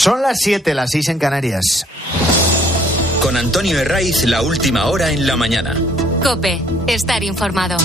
Son las 7, las 6 en Canarias. Con Antonio Herraiz, la última hora en la mañana. Cope, estar informado.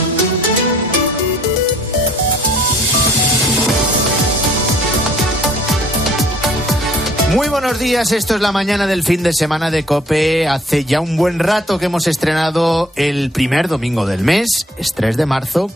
Muy buenos días, esto es la mañana del fin de semana de Cope. Hace ya un buen rato que hemos estrenado el primer domingo del mes, es 3 de marzo.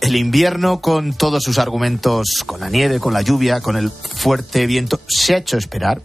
El invierno con todos sus argumentos, con la nieve, con la lluvia, con el fuerte viento, se ha hecho esperar,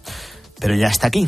pero ya está aquí.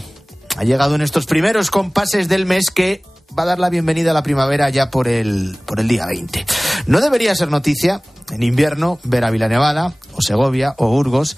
Ha llegado en estos primeros compases del mes que va a dar la bienvenida a la primavera ya por el, por el día 20. No debería ser noticia en invierno ver a Nevada o Segovia o Burgos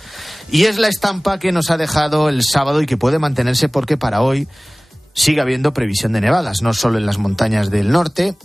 y es la estampa que nos ha dejado el sábado y que puede mantenerse porque para hoy sigue habiendo previsión de nevadas, no solo en las montañas del norte,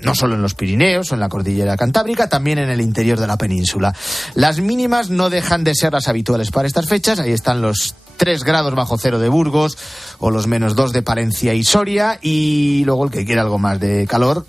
no solo en los Pirineos o en la cordillera cantábrica, también en el interior de la península. Las mínimas no dejan de ser las habituales para estas fechas. Ahí están los 3 grados bajo cero de Burgos o los menos 2 de Palencia y Soria. Y luego el que quiera algo más de calor,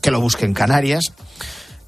que lo busque en Canarias.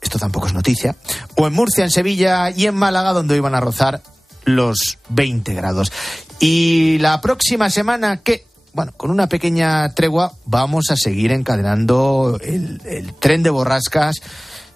Esto tampoco es noticia. O en Murcia, en Sevilla y en Málaga, donde iban a rozar los 20 grados. Y la próxima semana, ¿qué? Bueno, con una pequeña tregua vamos a seguir encadenando el, el, tren de borrascas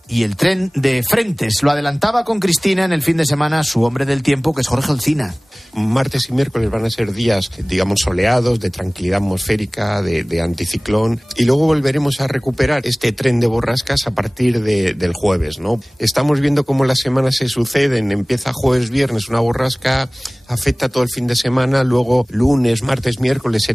y el tren de frentes. Lo adelantaba con Cristina en el fin de semana su hombre del tiempo, que es Jorge Olcina martes y miércoles van a ser días, digamos, soleados, de tranquilidad atmosférica, de, anticiclón, y luego volveremos a recuperar este tren de borrascas a partir del jueves, ¿no? Estamos viendo cómo las semanas se suceden, empieza jueves, viernes una borrasca, afecta todo el fin de semana, luego lunes, martes, miércoles se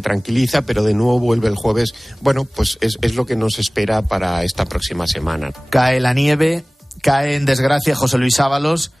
tranquiliza, pero de nuevo vuelve el jueves. Bueno, pues es, es lo que nos espera para esta próxima semana. Cae la nieve, cae en desgracia José Luis Ábalos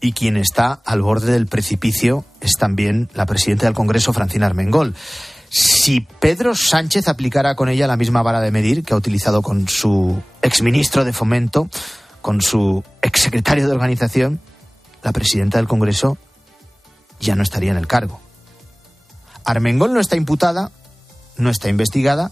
y quien está al borde del precipicio es también la presidenta del Congreso, Francina Armengol. Si Pedro Sánchez aplicara con ella la misma vara de medir que ha utilizado con su exministro de Fomento, con su exsecretario de Organización, la presidenta del Congreso ya no estaría en el cargo. Armengol no está imputada, no está investigada,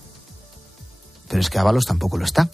pero es que Ábalos tampoco lo está.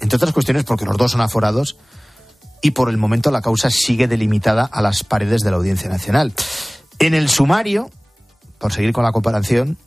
Entre otras cuestiones porque los dos son aforados y por el momento la causa sigue delimitada a las paredes de la Audiencia Nacional. En el sumario, por seguir con la comparación,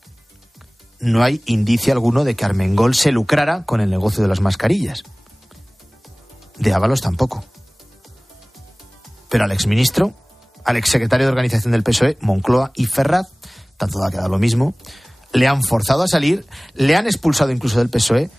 no hay indicio alguno de que Armengol se lucrara con el negocio de las mascarillas. De Ábalos tampoco. Pero al exministro, al exsecretario de organización del PSOE, Moncloa y Ferraz, tanto da que lo mismo, le han forzado a salir, le han expulsado incluso del PSOE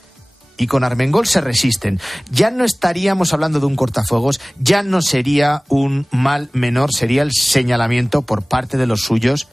y con Armengol se resisten. Ya no estaríamos hablando de un cortafuegos, ya no sería un mal menor, sería el señalamiento por parte de los suyos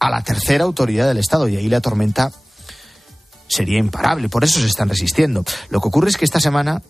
a la tercera autoridad del Estado y ahí la tormenta sería imparable, por eso se están resistiendo. Lo que ocurre es que esta semana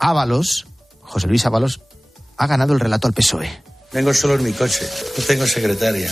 Ábalos, José Luis Ábalos, ha ganado el relato al PSOE. Vengo solo en mi coche, no tengo secretaria,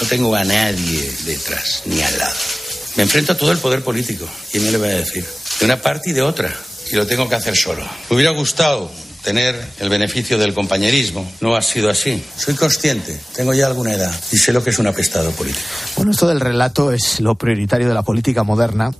no tengo a nadie detrás ni al lado. Me enfrento a todo el poder político. ¿Y me le voy a decir? De una parte y de otra. Y lo tengo que hacer solo. Me hubiera gustado tener el beneficio del compañerismo. No ha sido así. Soy consciente, tengo ya alguna edad y sé lo que es un apestado político. Bueno, esto del relato es lo prioritario de la política moderna,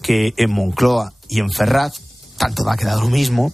que en Moncloa y en Ferraz, tanto va a quedar lo mismo,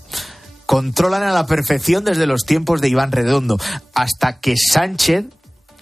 controlan a la perfección desde los tiempos de Iván Redondo, hasta que Sánchez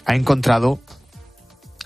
ha encontrado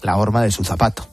la horma de su zapato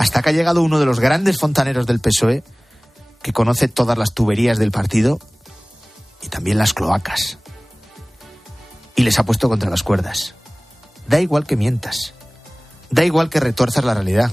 hasta que ha llegado uno de los grandes fontaneros del PSOE, que conoce todas las tuberías del partido y también las cloacas. Y les ha puesto contra las cuerdas. Da igual que mientas. Da igual que retuerzas la realidad.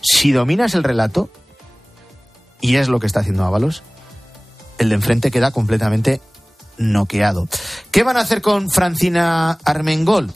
Si dominas el relato, y es lo que está haciendo Ábalos, el de enfrente queda completamente noqueado. ¿Qué van a hacer con Francina Armengol?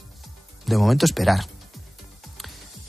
De momento esperar.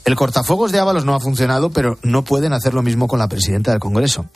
El cortafuegos de Ábalos no ha funcionado, pero no pueden hacer lo mismo con la presidenta del Congreso.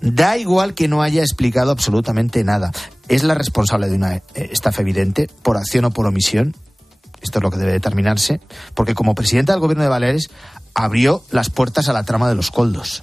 Da igual que no haya explicado absolutamente nada. Es la responsable de una eh, estafa evidente, por acción o por omisión. Esto es lo que debe determinarse, porque como presidenta del gobierno de Baleares abrió las puertas a la trama de los coldos.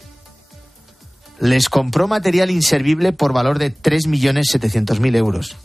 Les compró material inservible por valor de 3.700.000 euros.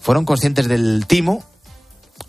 Fueron conscientes del timo,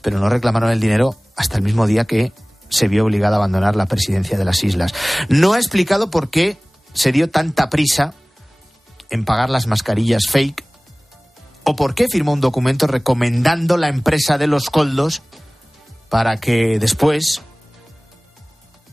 pero no reclamaron el dinero hasta el mismo día que se vio obligada a abandonar la presidencia de las islas. No ha explicado por qué se dio tanta prisa en pagar las mascarillas fake ¿O por qué firmó un documento recomendando la empresa de los coldos para que después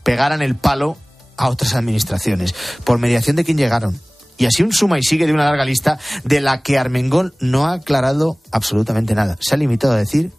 pegaran el palo a otras administraciones? ¿Por mediación de quién llegaron? Y así un suma y sigue de una larga lista de la que Armengol no ha aclarado absolutamente nada. Se ha limitado a decir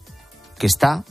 que está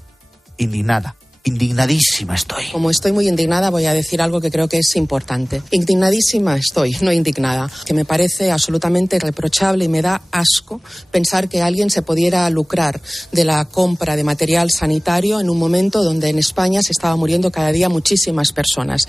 indignada indignadísima estoy. Como estoy muy indignada, voy a decir algo que creo que es importante. Indignadísima estoy, no indignada, que me parece absolutamente reprochable y me da asco pensar que alguien se pudiera lucrar de la compra de material sanitario en un momento donde en España se estaba muriendo cada día muchísimas personas.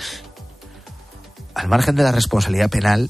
Al margen de la responsabilidad penal,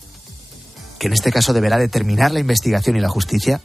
que en este caso deberá determinar la investigación y la justicia,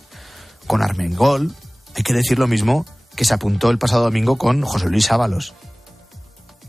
con Armengol hay que decir lo mismo que se apuntó el pasado domingo con José Luis Ábalos.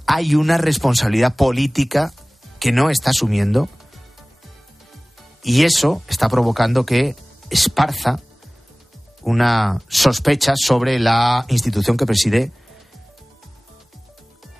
Hay una responsabilidad política que no está asumiendo y eso está provocando que esparza una sospecha sobre la institución que preside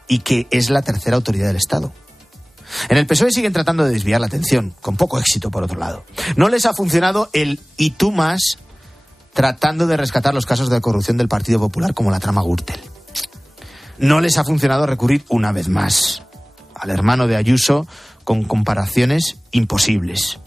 y que es la tercera autoridad del Estado. En el PSOE siguen tratando de desviar la atención, con poco éxito por otro lado. No les ha funcionado el y tú más tratando de rescatar los casos de corrupción del Partido Popular como la trama Gürtel. No les ha funcionado recurrir una vez más al hermano de Ayuso con comparaciones imposibles.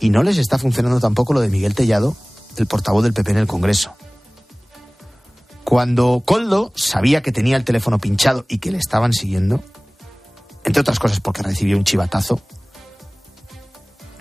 Y no les está funcionando tampoco lo de Miguel Tellado, el portavoz del PP en el Congreso. Cuando Coldo sabía que tenía el teléfono pinchado y que le estaban siguiendo, entre otras cosas porque recibió un chivatazo,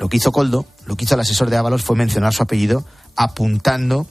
lo que hizo Coldo, lo que hizo el asesor de Ábalos fue mencionar su apellido apuntando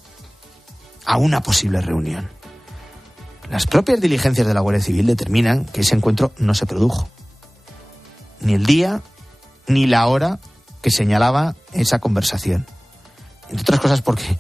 a una posible reunión. Las propias diligencias de la Guardia Civil determinan que ese encuentro no se produjo. Ni el día ni la hora que señalaba esa conversación. Entre otras cosas porque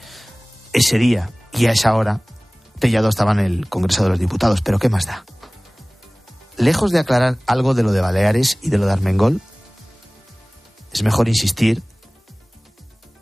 ese día y a esa hora Tellado estaba en el Congreso de los Diputados. Pero ¿qué más da? Lejos de aclarar algo de lo de Baleares y de lo de Armengol, es mejor insistir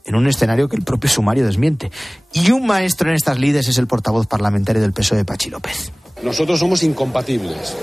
en un escenario que el propio sumario desmiente. Y un maestro en estas lides es el portavoz parlamentario del PSOE, Pachi López. Nosotros somos incompatibles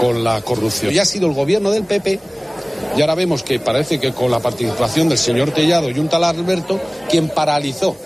con la corrupción. Ya ha sido el gobierno del PP y ahora vemos que parece que con la participación del señor Tellado y un tal Alberto, quien paralizó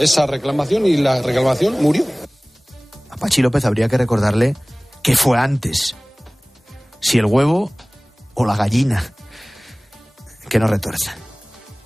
esa reclamación y la reclamación murió. A Pachi López habría que recordarle que fue antes. Si el huevo o la gallina. Que no retuerzan.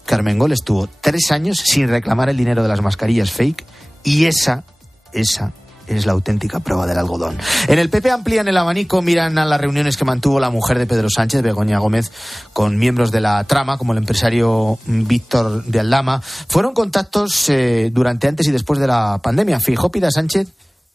Carmen Gol estuvo tres años sin reclamar el dinero de las mascarillas fake y esa, esa es la auténtica prueba del algodón. En el PP amplían el abanico, miran a las reuniones que mantuvo la mujer de Pedro Sánchez, Begoña Gómez, con miembros de la trama, como el empresario Víctor de Aldama. Fueron contactos eh, durante antes y después de la pandemia. Fijó Pida Sánchez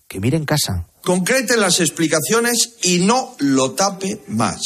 que mire en casa. Concrete las explicaciones y no lo tape más.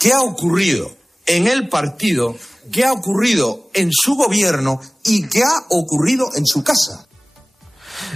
¿Qué ha ocurrido en el partido qué ha ocurrido en su gobierno y qué ha ocurrido en su casa.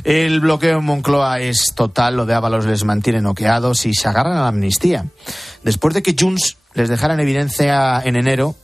El bloqueo en Moncloa es total, lo de Ábalos les mantiene noqueados y se agarran a la amnistía. Después de que Junts les dejara en evidencia en enero,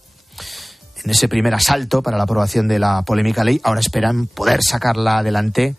en ese primer asalto para la aprobación de la polémica ley, ahora esperan poder sacarla adelante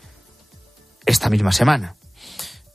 esta misma semana.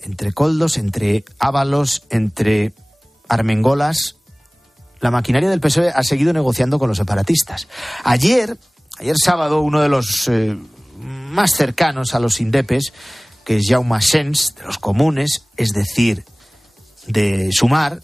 Entre coldos, entre Ábalos, entre Armengolas, la maquinaria del PSOE ha seguido negociando con los separatistas. Ayer, ayer sábado, uno de los eh, más cercanos a los indepes, que es Jaume Sens, de los comunes, es decir, de Sumar,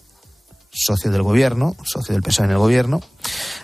socio del gobierno, socio del PSOE en el gobierno,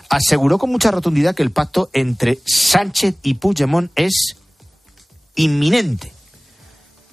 aseguró con mucha rotundidad que el pacto entre Sánchez y Puigdemont es inminente.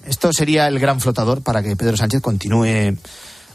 Esto sería el gran flotador para que Pedro Sánchez continúe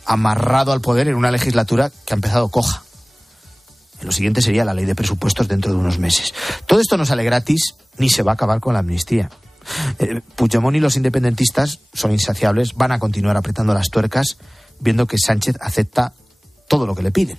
amarrado al poder en una legislatura que ha empezado coja. lo siguiente sería la ley de presupuestos dentro de unos meses. Todo esto no sale gratis ni se va a acabar con la amnistía. Eh, Puigdemont y los independentistas son insaciables, van a continuar apretando las tuercas viendo que Sánchez acepta todo lo que le piden.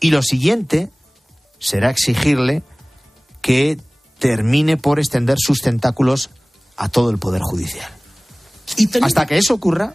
Y lo siguiente será exigirle que termine por extender sus tentáculos a todo el Poder Judicial. Hasta que eso ocurra,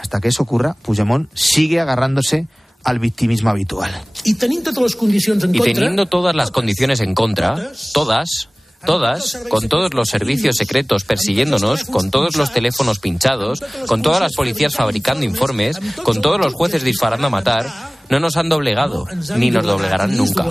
hasta que eso ocurra, Puigdemont sigue agarrándose al victimismo habitual. Y teniendo todas las condiciones en y teniendo todas las condiciones en contra, todas, todas, con todos los servicios secretos persiguiéndonos, con todos los teléfonos pinchados, con todas las policías fabricando informes, con todos los jueces disparando a matar, no nos han doblegado, ni nos doblegarán nunca.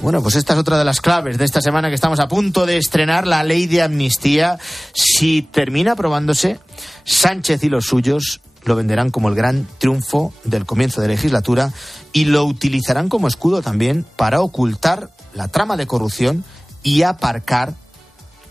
Bueno, pues esta es otra de las claves de esta semana que estamos a punto de estrenar, la ley de amnistía. Si termina aprobándose, Sánchez y los suyos lo venderán como el gran triunfo del comienzo de legislatura y lo utilizarán como escudo también para ocultar la trama de corrupción y aparcar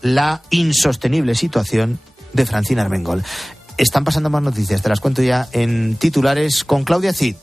la insostenible situación de Francina Armengol. Están pasando más noticias, te las cuento ya en titulares con Claudia Cid.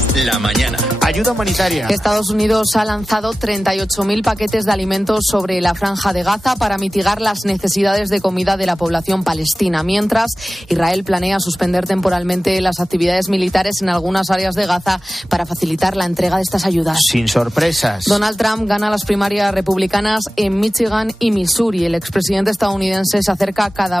La mañana. Ayuda humanitaria. Estados Unidos ha lanzado 38.000 paquetes de alimentos sobre la franja de Gaza para mitigar las necesidades de comida de la población palestina, mientras Israel planea suspender temporalmente las actividades militares en algunas áreas de Gaza para facilitar la entrega de estas ayudas. Sin sorpresas. Donald Trump gana las primarias republicanas en Michigan y Missouri. El expresidente estadounidense se acerca cada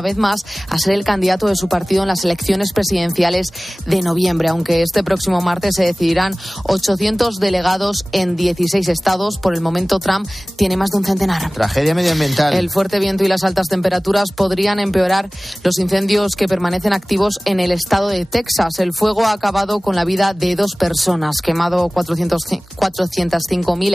vez más a ser el candidato de su partido en las elecciones presidenciales de noviembre, aunque este próximo martes se decidirán 800 delegados en 16 estados. Por el momento, Trump tiene más de un centenar. Tragedia medioambiental. El fuerte viento y las altas temperaturas podrían empeorar los incendios que permanecen activos en el estado de Texas. El fuego ha acabado con la vida de dos personas, quemado 400 405.000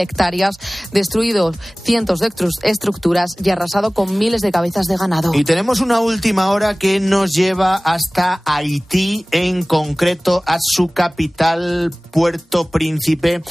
hectáreas, destruido cientos de estru- estructuras y arrasado con miles de cabezas de ganado. Y tenemos una última hora que nos lleva hasta Haití, en concreto a su capital, Puerto Príncipe,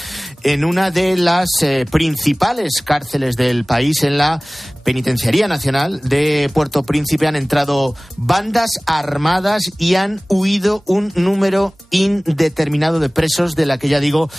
en una de las eh, principales cárceles del país, en la Penitenciaría Nacional de Puerto Príncipe, han entrado bandas armadas y han huido un número indeterminado de presos, de la que ya digo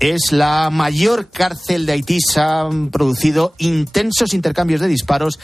es la mayor cárcel de Haití. Se han producido intensos intercambios de disparos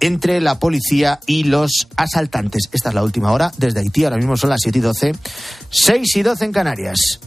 entre la policía y los asaltantes. Esta es la última hora desde Haití. Ahora mismo son las 7 y 12. 6 y 12 en Canarias.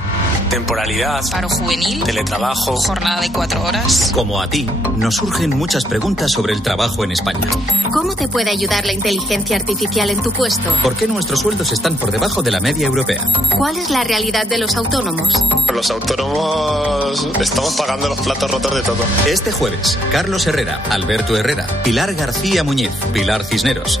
Temporalidad, Paro juvenil, teletrabajo. jornada de cuatro horas. Como a ti, nos surgen muchas preguntas sobre el trabajo en España. ¿Cómo te puede ayudar la inteligencia artificial en tu puesto? ¿Por qué nuestros sueldos están por debajo de la media europea? ¿Cuál es la realidad de los autónomos? Los autónomos estamos pagando los platos rotos de todo. Este jueves, Carlos Herrera, Alberto Herrera, Pilar García Muñiz, Pilar Cisneros,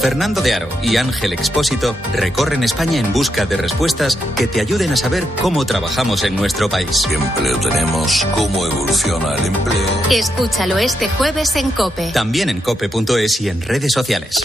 Fernando de Aro y Ángel Expósito recorren España en busca de respuestas que te ayuden a saber cómo trabajamos en nuestro país. ¿Qué empleo tenemos? ¿Cómo evoluciona el empleo? Escúchalo este jueves en Cope. También en cope.es y en redes sociales.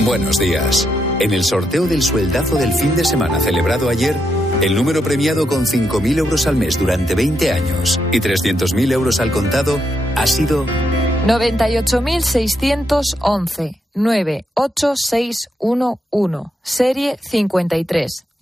Buenos días. En el sorteo del sueldazo del fin de semana celebrado ayer, el número premiado con 5.000 euros al mes durante 20 años y 300.000 euros al contado ha sido 98.611 98611 serie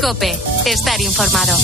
Cope. Estar informado.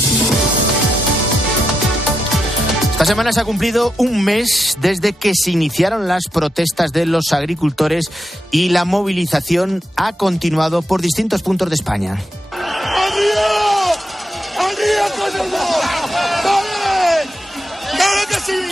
Esta semana se ha cumplido un mes desde que se iniciaron las protestas de los agricultores y la movilización ha continuado por distintos puntos de España.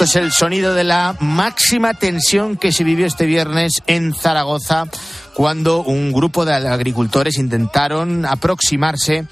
Esto es el sonido de la máxima tensión que se vivió este viernes en Zaragoza cuando un grupo de agricultores intentaron aproximarse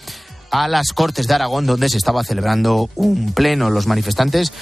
a las Cortes de Aragón donde se estaba celebrando un pleno. Los manifestantes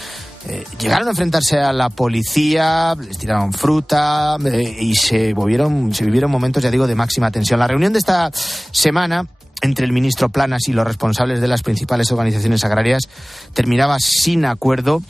eh, llegaron a enfrentarse a la policía, les tiraron fruta eh, y se, volvieron, se vivieron momentos, ya digo, de máxima tensión. La reunión de esta semana entre el ministro Planas y los responsables de las principales organizaciones agrarias terminaba sin acuerdo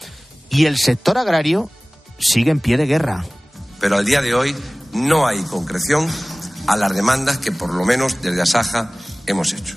y el sector agrario sigue en pie de guerra. Pero al día de hoy no hay concreción a las demandas que por lo menos desde Asaja hemos hecho.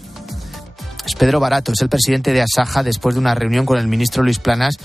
Es Pedro Barato, es el presidente de Asaja después de una reunión con el ministro Luis Planas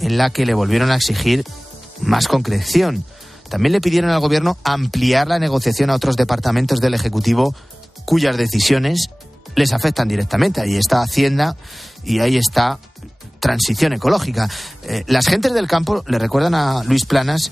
en la que le volvieron a exigir más concreción. También le pidieron al gobierno ampliar la negociación a otros departamentos del Ejecutivo cuyas decisiones les afectan directamente. Ahí está Hacienda y ahí está transición ecológica. Eh, las gentes del campo le recuerdan a Luis Planas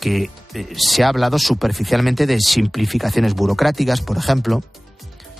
que eh, se ha hablado superficialmente de simplificaciones burocráticas, por ejemplo.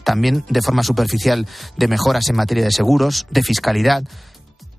también de forma superficial de mejoras en materia de seguros, de fiscalidad,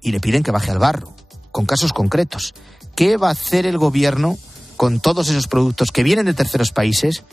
y le piden que baje al barro, con casos concretos. ¿Qué va a hacer el gobierno con todos esos productos que vienen de terceros países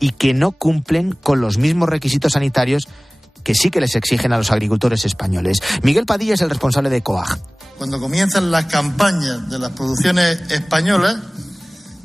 y que no cumplen con los mismos requisitos sanitarios que sí que les exigen a los agricultores españoles? Miguel Padilla es el responsable de COAG. Cuando comienzan las campañas de las producciones españolas,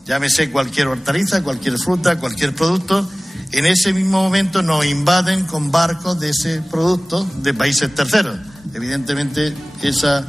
llámese cualquier hortaliza, cualquier fruta, cualquier producto, en ese mismo momento nos invaden con barcos de ese producto de países terceros. Evidentemente, esa,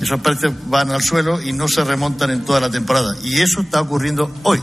esos precios van al suelo y no se remontan en toda la temporada. Y eso está ocurriendo hoy.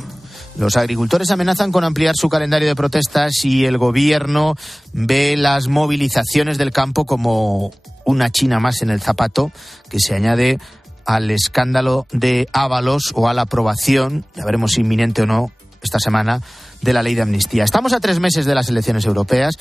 Los agricultores amenazan con ampliar su calendario de protestas y el gobierno ve las movilizaciones del campo como una china más en el zapato que se añade al escándalo de Ábalos o a la aprobación, ya veremos si inminente o no esta semana, de la ley de amnistía. Estamos a tres meses de las elecciones europeas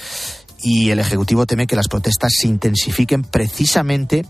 y el Ejecutivo teme que las protestas se intensifiquen precisamente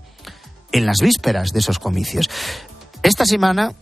en las vísperas de esos comicios. Esta semana,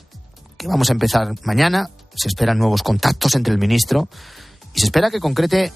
vamos a empezar mañana, se esperan nuevos contactos entre el ministro y se espera que concrete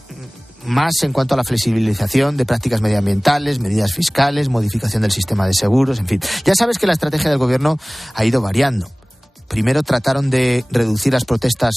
más en cuanto a la flexibilización de prácticas medioambientales, medidas fiscales, modificación del sistema de seguros, en fin. Ya sabes que la estrategia del gobierno ha ido variando. Primero trataron de reducir las protestas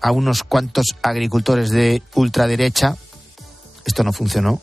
a unos cuantos agricultores de ultraderecha. Esto no funcionó.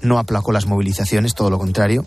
No aplacó las movilizaciones, todo lo contrario.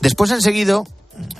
Después han seguido,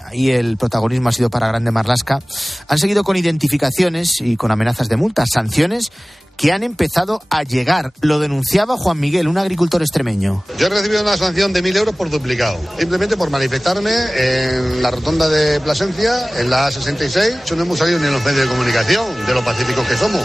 ahí el protagonismo ha sido para Grande Marlasca, han seguido con identificaciones y con amenazas de multas, sanciones que han empezado a llegar. Lo denunciaba Juan Miguel, un agricultor extremeño. Yo he recibido una sanción de mil euros por duplicado, simplemente por manifestarme en la rotonda de Plasencia, en la A66. Yo no hemos salido ni en los medios de comunicación, de lo pacíficos que somos.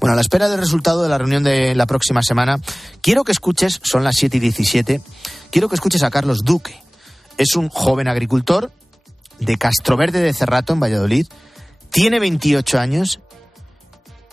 Bueno, a la espera del resultado de la reunión de la próxima semana, quiero que escuches, son las 7 y 17, quiero que escuches a Carlos Duque. Es un joven agricultor de Castroverde de Cerrato, en Valladolid. Tiene 28 años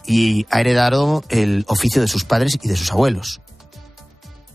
y ha heredado el oficio de sus padres y de sus abuelos.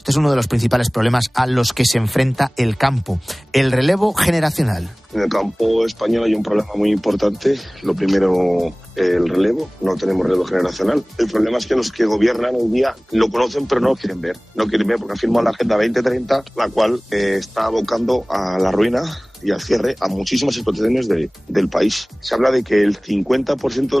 Este es uno de los principales problemas a los que se enfrenta el campo, el relevo generacional. En el campo español hay un problema muy importante. Lo primero, el relevo. No tenemos relevo generacional. El problema es que los que gobiernan hoy día lo conocen, pero no lo quieren ver. No quieren ver porque han la Agenda 2030, la cual eh, está abocando a la ruina y al cierre a muchísimas explotaciones de, del país. Se habla de que el 50% de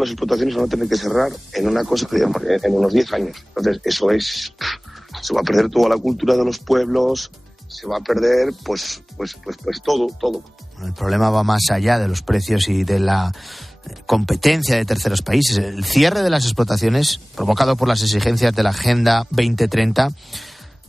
las explotaciones van a tener que cerrar en una cosa que en unos 10 años. Entonces, eso es se va a perder toda la cultura de los pueblos, se va a perder pues pues pues pues todo, todo. El problema va más allá de los precios y de la eh, competencia de terceros países. El cierre de las explotaciones, provocado por las exigencias de la Agenda 2030,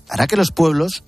hará que los pueblos,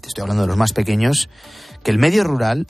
te estoy hablando de los más pequeños, que el medio rural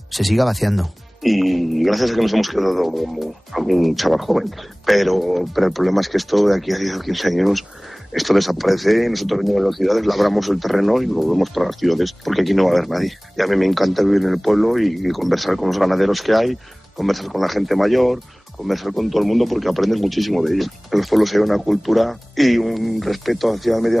se siga vaciando. Y gracias a que nos hemos quedado un chaval joven. Pero, pero el problema es que esto de aquí a 10 o 15 años esto desaparece nosotros venimos de las ciudades, labramos el terreno y volvemos para las ciudades, porque aquí no va a haber nadie. Y a mí me encanta vivir en el pueblo y, conversar con los ganaderos que hay, conversar con la gente mayor, conversar con todo el mundo porque aprendes muchísimo de ellos. En los pueblos hay una cultura y un respeto hacia el medio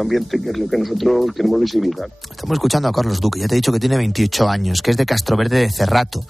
ambiente que es lo que nosotros queremos visibilizar. Estamos escuchando a Carlos Duque, ya te he dicho que tiene 28 años, que es de Castroverde de Cerrato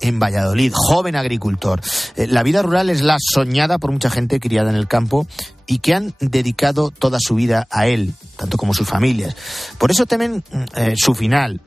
en Valladolid, joven agricultor. Eh, la vida rural es la soñada por mucha gente criada en el campo y que han dedicado toda su vida a él, tanto como sus familias. Por eso temen eh, su final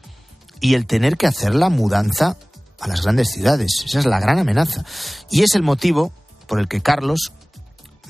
y el tener que hacer la mudanza a las grandes ciudades. Esa es la gran amenaza. Y es el motivo por el que Carlos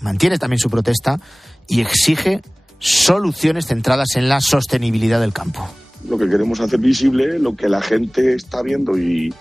mantiene también su protesta y exige soluciones centradas en la sostenibilidad del campo lo que queremos hacer visible, lo que la gente está viendo y,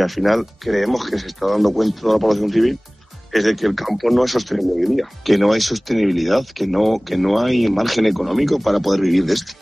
al final creemos que se está dando cuenta toda la población civil, es de que el campo no es sostenible hoy día, que no hay sostenibilidad, que no, que no hay margen económico para poder vivir de esto.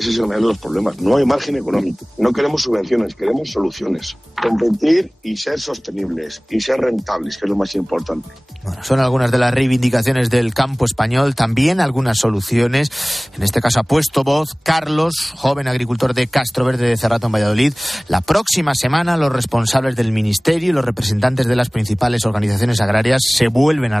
Ese es el mayor de los problemas. No hay margen económico. No queremos subvenciones, queremos soluciones. Competir y ser sostenibles y ser rentables, que es lo más importante. Bueno, son algunas de las reivindicaciones del campo español, también algunas soluciones. En este caso ha puesto voz Carlos, joven agricultor de Castro Verde de Cerrato en Valladolid. La próxima semana los responsables del ministerio y los representantes de las principales organizaciones agrarias se vuelven a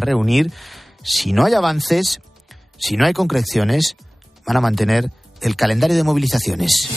reunir. Si no hay avances, si no hay concreciones, van a mantener el calendario de movilizaciones.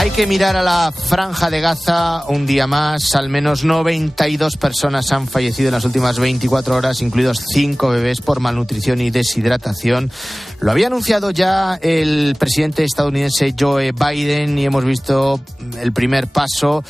Hay que mirar a la franja de Gaza un día más. Al menos 92 personas han fallecido en las últimas 24 horas, incluidos 5 bebés por malnutrición y deshidratación. Lo había anunciado ya el presidente estadounidense Joe Biden y hemos visto el primer paso.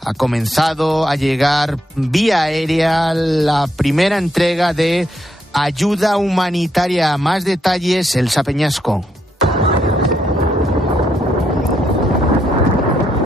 Ha comenzado a llegar vía aérea la primera entrega de ayuda humanitaria. Más detalles, el Sapeñasco.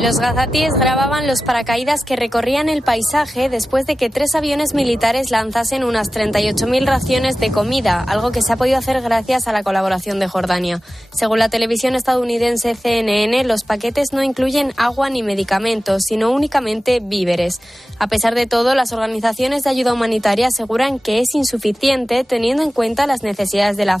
Los gazatíes grababan los paracaídas que recorrían el paisaje después de que tres aviones militares lanzasen unas 38.000 raciones de comida, algo que se ha podido hacer gracias a la colaboración de Jordania. Según la televisión estadounidense CNN, los paquetes no incluyen agua ni medicamentos, sino únicamente víveres. A pesar de todo, las organizaciones de ayuda humanitaria aseguran que es insuficiente teniendo en cuenta las necesidades de la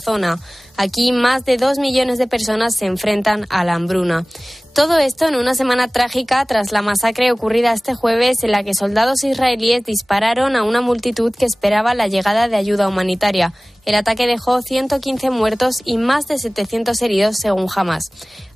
zona. Aquí más de dos millones de personas se enfrentan a la hambruna. Todo esto en una semana trágica tras la masacre ocurrida este jueves en la que soldados israelíes dispararon a una multitud que esperaba la llegada de ayuda humanitaria. El ataque dejó 115 muertos y más de 700 heridos, según Hamas.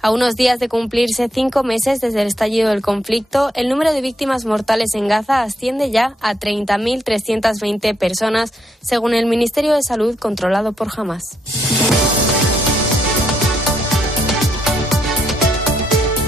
A unos días de cumplirse cinco meses desde el estallido del conflicto, el número de víctimas mortales en Gaza asciende ya a 30.320 personas, según el Ministerio de Salud controlado por Hamas.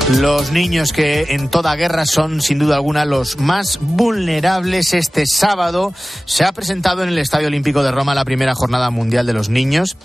Los niños que en toda guerra son sin duda alguna los más vulnerables. Este sábado se ha presentado en el Estadio Olímpico de Roma la primera jornada mundial de los niños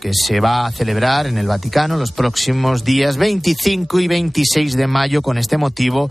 que se va a celebrar en el Vaticano los próximos días 25 y 26 de mayo. Con este motivo,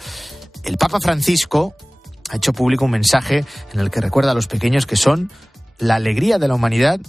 el Papa Francisco ha hecho público un mensaje en el que recuerda a los pequeños que son la alegría de la humanidad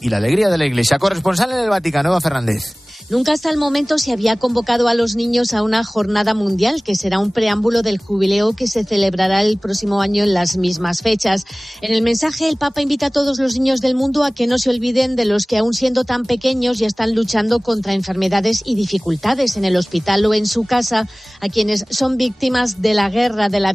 y la alegría de la Iglesia. Corresponsal en el Vaticano, Eva Fernández. Nunca hasta el momento se había convocado a los niños a una jornada mundial que será un preámbulo del jubileo que se celebrará el próximo año en las mismas fechas. En el mensaje, el Papa invita a todos los niños del mundo a que no se olviden de los que aún siendo tan pequeños ya están luchando contra enfermedades y dificultades en el hospital o en su casa, a quienes son víctimas de la guerra, de la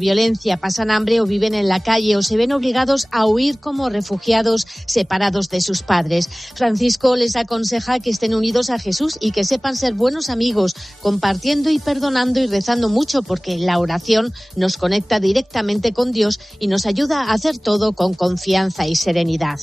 violencia, pasan hambre o viven en la calle o se ven obligados a huir como refugiados separados de sus padres. Francisco les aconseja que estén unidos a Jesús y que sepan ser buenos amigos, compartiendo y perdonando y rezando mucho, porque la oración nos conecta directamente con Dios y nos ayuda a hacer todo con confianza y serenidad.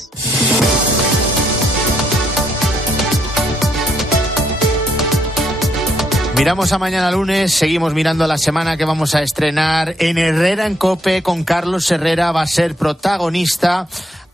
Miramos a mañana lunes, seguimos mirando la semana que vamos a estrenar en Herrera en Cope con Carlos Herrera, va a ser protagonista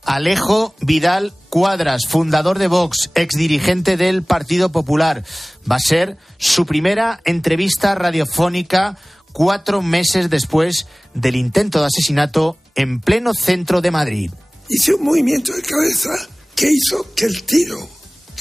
Alejo Vidal Cuadras, fundador de Vox, exdirigente del Partido Popular. Va a ser su primera entrevista radiofónica cuatro meses después del intento de asesinato en pleno centro de Madrid. Hice un movimiento de cabeza que hizo que el tiro,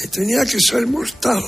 que tenía que ser mortal,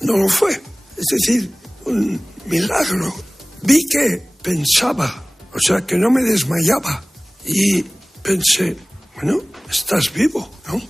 no lo fue. Es decir, un milagro. Vi que pensaba, o sea, que no me desmayaba. Y pensé, bueno, estás vivo, ¿no?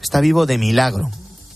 Está vivo de milagro.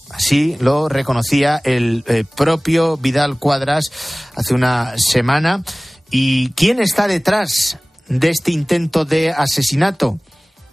Así lo reconocía el eh, propio Vidal Cuadras hace una semana. ¿Y quién está detrás de este intento de asesinato?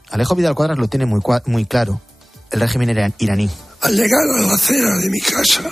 Alejo Vidal Cuadras lo tiene muy, muy claro. El régimen iraní. Al llegar a la acera de mi casa,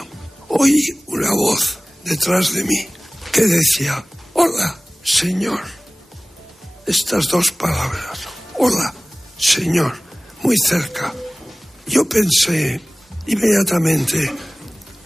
oí una voz detrás de mí que decía, hola, señor. Estas dos palabras, hola, señor, muy cerca. Yo pensé inmediatamente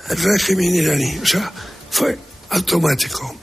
el régimen iraní, o sea, fue automático.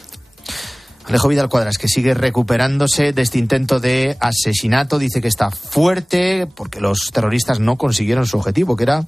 Alejo Vidal Cuadras, que sigue recuperándose de este intento de asesinato, dice que está fuerte porque los terroristas no consiguieron su objetivo, que era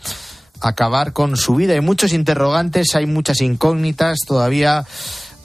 acabar con su vida. Hay muchos interrogantes, hay muchas incógnitas, todavía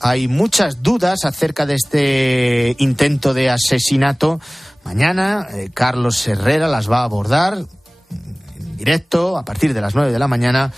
hay muchas dudas acerca de este intento de asesinato. Mañana eh, Carlos Herrera las va a abordar en directo a partir de las 9 de la mañana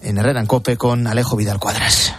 en Herrera en Cope con Alejo Vidal Cuadras.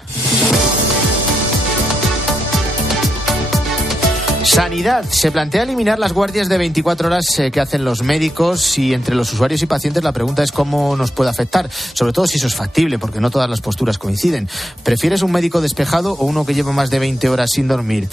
Sanidad. Se plantea eliminar las guardias de 24 horas eh, que hacen los médicos y entre los usuarios y pacientes la pregunta es cómo nos puede afectar, sobre todo si eso es factible, porque no todas las posturas coinciden. ¿Prefieres un médico despejado o uno que lleva más de 20 horas sin dormir?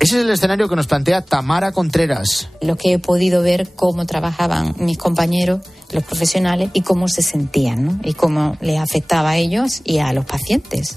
Ese es el escenario que nos plantea Tamara Contreras. Lo que he podido ver cómo trabajaban mis compañeros, los profesionales, y cómo se sentían. Y cómo les afectaba a ellos y a los pacientes.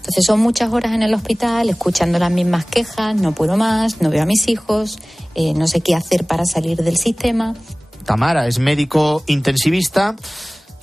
Entonces son muchas horas en el hospital escuchando las mismas quejas, no puedo más, no veo a mis hijos, eh, no sé qué hacer para salir del sistema. Tamara es médico intensivista.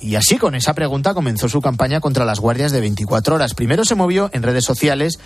Y así con esa pregunta comenzó su campaña contra las guardias de 24 horas. Primero se movió en redes sociales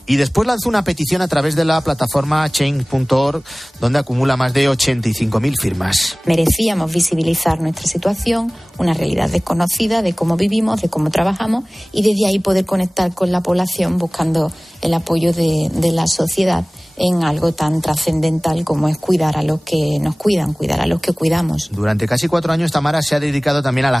y después lanzó una petición a través de la plataforma change.org donde acumula más de 85.000 firmas. Merecíamos visibilizar nuestra situación, una realidad desconocida de cómo vivimos, de cómo trabajamos y desde ahí poder conectar con la población buscando el apoyo de, de la sociedad en algo tan trascendental como es cuidar a los que nos cuidan, cuidar a los que cuidamos. Durante casi cuatro años Tamara se ha dedicado también a la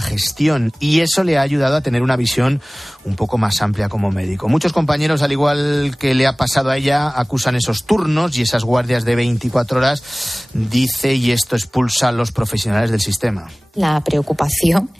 gestión y eso le ha ayudado a tener una visión un poco más amplia como médico. Muchos compañeros, al igual que le ha pasado a ella, acusan esos turnos y esas guardias de 24 horas, dice, y esto expulsa a los profesionales del sistema. La preocupación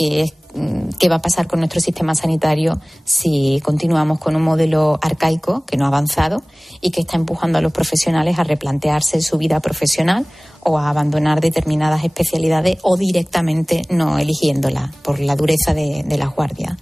que es mm, qué va a pasar con nuestro sistema sanitario si continuamos con un modelo arcaico que no ha avanzado y que está empujando a los profesionales a replantearse su vida profesional o a abandonar determinadas especialidades o directamente no eligiéndola por la dureza de, de las guardias.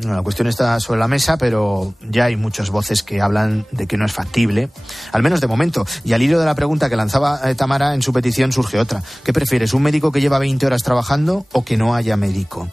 La cuestión está sobre la mesa, pero ya hay muchas voces que hablan de que no es factible, al menos de momento. Y al hilo de la pregunta que lanzaba eh, Tamara en su petición surge otra. ¿Qué prefieres, un médico que lleva 20 horas trabajando o que no haya médico?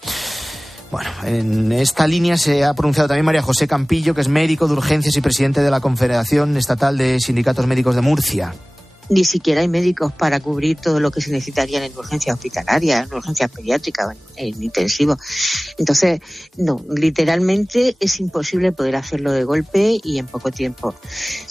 Bueno, en esta línea se ha pronunciado también María José Campillo, que es médico de urgencias y presidente de la Confederación Estatal de Sindicatos Médicos de Murcia ni siquiera hay médicos para cubrir todo lo que se necesitaría en urgencias hospitalarias, en urgencias pediátricas, en, intensivo. Entonces, no, literalmente es imposible poder hacerlo de golpe y en poco tiempo.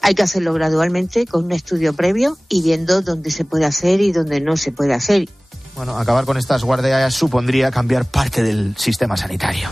Hay que hacerlo gradualmente con un estudio previo y viendo dónde se puede hacer y dónde no se puede hacer. Bueno, acabar con estas guardias supondría cambiar parte del sistema sanitario.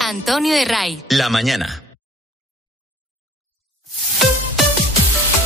Antonio de Ray. La mañana.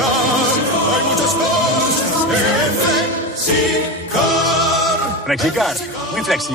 Hay muchos cars. En Flexicar. Flexicar, muy flexi,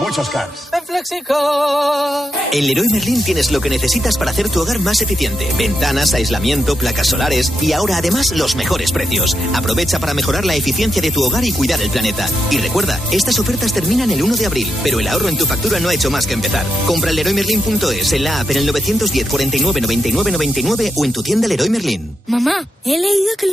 muchos cars. En Flexicar. En Leroy Merlin tienes lo que necesitas para hacer tu hogar más eficiente. Ventanas, aislamiento, placas solares y ahora además los mejores precios. Aprovecha para mejorar la eficiencia de tu hogar y cuidar el planeta. Y recuerda, estas ofertas terminan el 1 de abril, pero el ahorro en tu factura no ha hecho más que empezar. Compra en LeroyMerlin.es, en la app en el 910 49 99 99 o en tu tienda Leroy Merlin. Mamá, he leído que el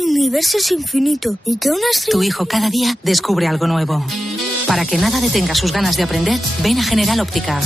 universo es infinito y que una estrella... Tu hijo cada día descubre algo nuevo. Para que nada detenga sus ganas de aprender, ven a General Óptica.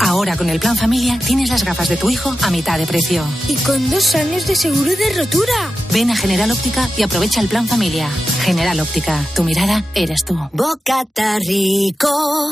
Ahora con el plan familia tienes las gafas de tu hijo a mitad de precio. Y con dos años de seguro de rotura. Ven a General Óptica y aprovecha el plan familia. General Óptica, tu mirada eres tú. Bocata rico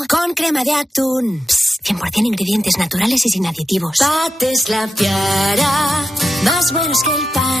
con crema de atún. Psst, 100% ingredientes naturales y sin aditivos. Pates la piara, más buenos que el pan.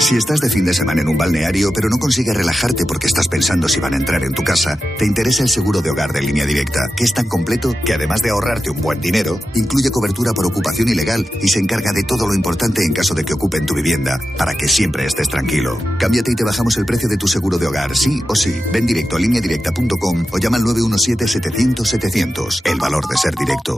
Si estás de fin de semana en un balneario pero no consigues relajarte porque estás pensando si van a entrar en tu casa, te interesa el seguro de hogar de línea directa, que es tan completo que además de ahorrarte un buen dinero, incluye cobertura por ocupación ilegal y se encarga de todo lo importante en caso de que ocupen tu vivienda, para que siempre estés tranquilo. Cámbiate y te bajamos el precio de tu seguro de hogar, sí o sí. Ven directo a lineadirecta.com o llama al 917-700-700. El valor de ser directo.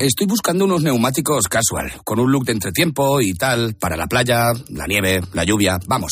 Estoy buscando unos neumáticos casual, con un look de entretiempo y tal, para la playa, la nieve, la lluvia, vamos,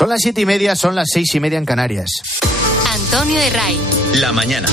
Son las siete y media, son las seis y media en Canarias. Antonio de Ray. La mañana.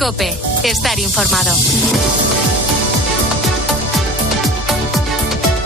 Cope, estar informado.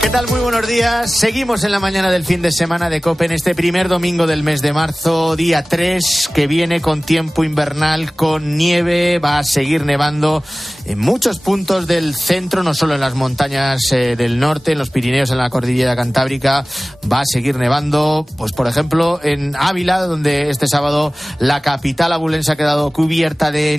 ¿Qué tal? Muy buenos días. Seguimos en la mañana del fin de semana de COPE en este primer domingo del mes de marzo, día 3, que viene con tiempo invernal, con nieve, va a seguir nevando en muchos puntos del centro, no solo en las montañas eh, del norte, en los Pirineos, en la cordillera cantábrica, va a seguir nevando, pues por ejemplo en Ávila, donde este sábado la capital abulense ha quedado cubierta de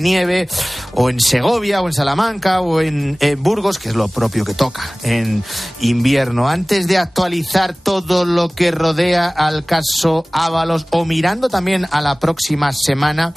nieve, o en Segovia, o en Salamanca, o en eh, Burgos, que es lo propio que toca en invierno. Antes de actualizar todo lo que rodea al caso Ábalos o mirando también a la próxima semana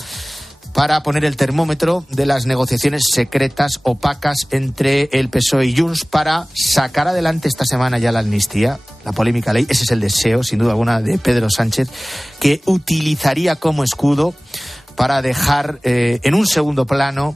para poner el termómetro de las negociaciones secretas opacas entre el PSOE y Junts para sacar adelante esta semana ya la amnistía, la polémica ley. Ese es el deseo, sin duda alguna, de Pedro Sánchez, que utilizaría como escudo para dejar eh, en un segundo plano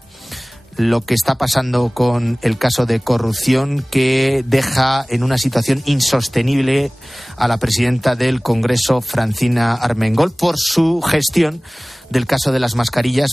lo que está pasando con el caso de corrupción que deja en una situación insostenible a la presidenta del Congreso, Francina Armengol, por su gestión del caso de las mascarillas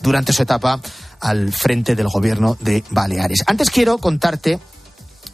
durante su etapa al frente del gobierno de Baleares. Antes quiero contarte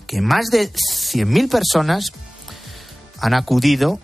que más de 100.000 personas han acudido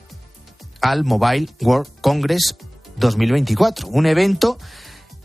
al Mobile World Congress 2024, un evento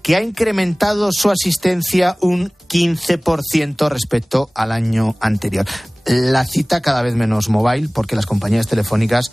que ha incrementado su asistencia un 15% respecto al año anterior. La cita cada vez menos mobile porque las compañías telefónicas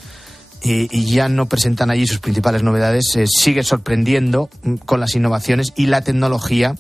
eh, ya no presentan allí sus principales novedades, sigue sorprendiendo con las innovaciones y la tecnología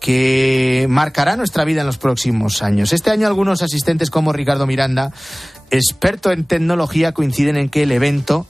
que marcará nuestra vida en los próximos años. Este año algunos asistentes como Ricardo Miranda, experto en tecnología, coinciden en que el evento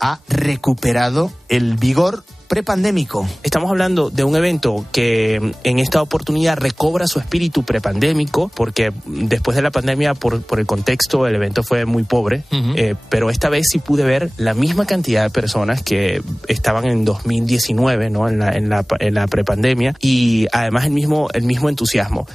ha recuperado el vigor prepandémico. Estamos hablando de un evento que en esta oportunidad recobra su espíritu prepandémico, porque después de la pandemia, por, por el contexto, el evento fue muy pobre, eh, pero esta vez sí pude ver la misma cantidad de personas que estaban en 2019, ¿no? En la, en la, en la prepandemia, y además el mismo, el mismo entusiasmo.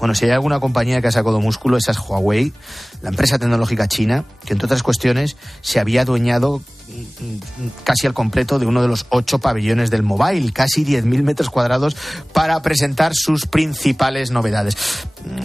Bueno, si hay alguna compañía que ha sacado músculo, esa es Huawei, la empresa tecnológica china, que entre otras cuestiones se había adueñado casi al completo de uno de los ocho pabellones del mobile, casi 10.000 metros cuadrados para presentar sus principales novedades.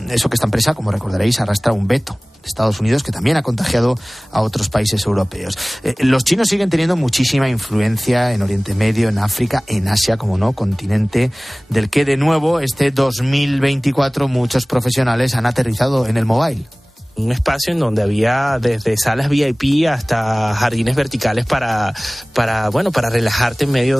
Eso que esta empresa, como recordaréis, arrastra un veto Estados Unidos que también ha contagiado a otros países europeos. Eh, los chinos siguen teniendo muchísima influencia en Oriente Medio, en África, en Asia, como no, continente del que de nuevo este 2024 muchos profesionales han aterrizado en el mobile un espacio en donde había desde salas VIP hasta jardines verticales para, para bueno, para relajarte en medio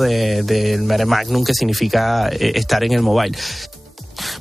del de, mare magnum que significa eh, estar en el mobile.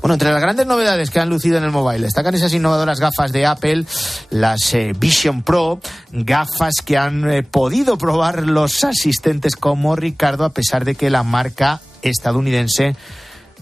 Bueno, entre las grandes novedades que han lucido en el mobile destacan esas innovadoras gafas de Apple, las eh, Vision Pro, gafas que han eh, podido probar los asistentes como Ricardo a pesar de que la marca estadounidense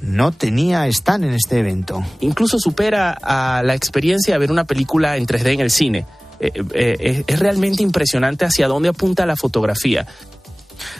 no tenía stand en este evento. Incluso supera a la experiencia de ver una película en 3D en el cine. Eh, es realmente impresionante hacia dónde apunta la fotografía.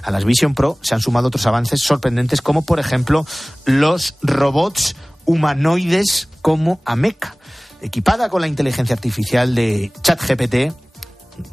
A las Vision Pro se han sumado otros avances sorprendentes como por ejemplo los robots humanoides como Ameca, equipada con la inteligencia artificial de ChatGPT,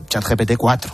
ChatGPT 4.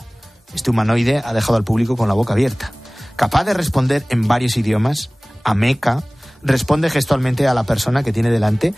Este humanoide ha dejado al público con la boca abierta. Capaz de responder en varios idiomas, Ameca responde gestualmente a la persona que tiene delante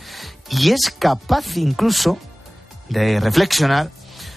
y es capaz incluso de reflexionar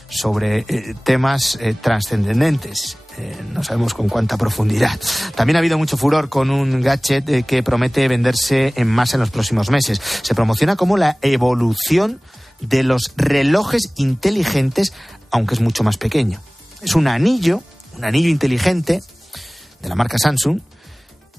sobre eh, temas eh, trascendentes. Eh, no sabemos con cuánta profundidad. También ha habido mucho furor con un gadget que promete venderse en masa en los próximos meses. Se promociona como la evolución de los relojes inteligentes, aunque es mucho más pequeño. Es un anillo, un anillo inteligente de la marca Samsung,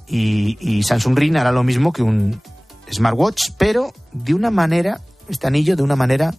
y, Samsung Ring hará lo mismo que un smartwatch, pero de una manera, este anillo de una manera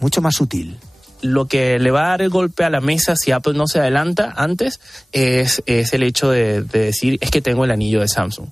mucho más sutil lo que le va a dar el golpe a la mesa si Apple no se adelanta antes es, es el hecho de, decir es que tengo el anillo de Samsung.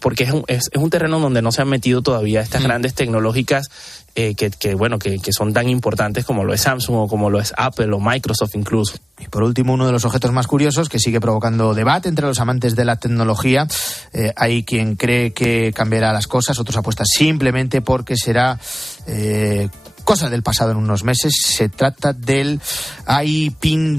Porque es un, es, un terreno donde no se han metido todavía estas mm. grandes tecnológicas eh, que, bueno, que, son tan importantes como lo es Samsung o como lo es Apple o Microsoft incluso. Y por último, uno de los objetos más curiosos que sigue provocando debate entre los amantes de la tecnología. Eh, hay quien cree que cambiará las cosas, otros apuestan simplemente porque será eh, cosa del pasado en unos meses. Se trata del Hay PIN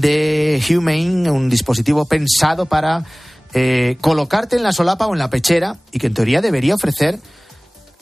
de Humane, un dispositivo pensado para eh, colocarte en la solapa o en la pechera y que en teoría debería ofrecer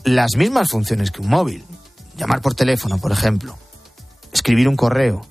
las mismas funciones que un móvil. Llamar por teléfono, por ejemplo. Escribir un correo.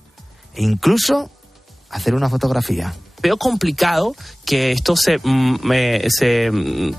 E incluso hacer una fotografía veo complicado que esto se, mm, se mm,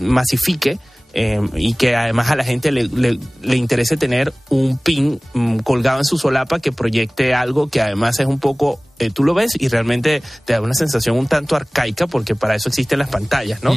masifique eh, y que además a la gente le, le, interese tener un pin mm, colgado en su solapa que proyecte algo que además es un poco eh, tú lo ves y realmente te da una sensación un tanto arcaica porque para eso existen las pantallas, ¿no?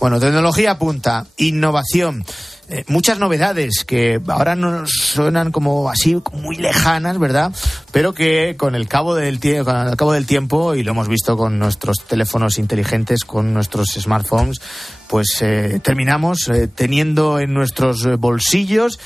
Bueno, tecnología punta, innovación. Eh, muchas novedades que ahora nos suenan como así muy lejanas, ¿verdad? Pero que con el cabo del tiempo, con el cabo del tiempo y lo hemos visto con nuestros teléfonos inteligentes, con nuestros smartphones, pues eh, terminamos eh, teniendo en nuestros bolsillos,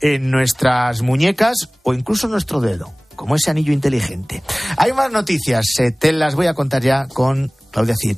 en nuestras muñecas o incluso en nuestro dedo, como ese anillo inteligente. Hay más noticias, eh, te las voy a contar ya con Claudia Cid.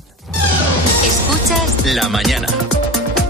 Escuchas La mañana.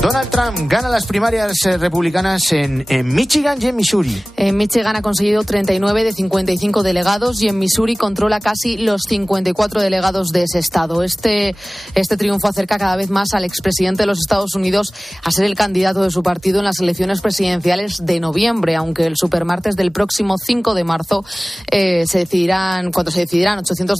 Donald Trump gana las primarias eh, republicanas en, en Michigan y en Missouri. En Michigan ha conseguido 39 de 55 delegados y en Missouri controla casi los 54 delegados de ese estado. Este, este triunfo acerca cada vez más al expresidente de los Estados Unidos a ser el candidato de su partido en las elecciones presidenciales de noviembre, aunque el supermartes del próximo 5 de marzo eh, se decidirán, cuando se decidirán 800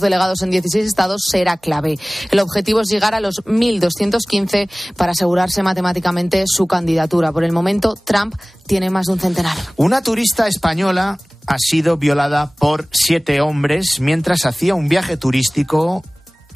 delegados en 16 estados, será clave. El objetivo es llegar a los 1.215 para asegurarse matemáticamente su candidatura. Por el momento, Trump tiene más de un centenar. Una turista española ha sido violada por siete hombres mientras hacía un viaje turístico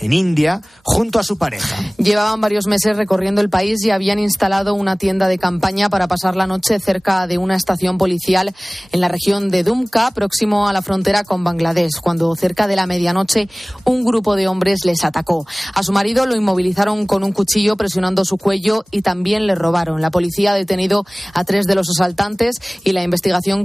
en India junto a su pareja. Llevaban varios meses recorriendo el país y habían instalado una tienda de campaña para pasar la noche cerca de una estación policial en la región de Dumka, próximo a la frontera con Bangladesh, cuando cerca de la medianoche un grupo de hombres les atacó. A su marido lo inmovilizaron con un cuchillo presionando su cuello y también le robaron. La policía ha detenido a tres de los asaltantes y la investigación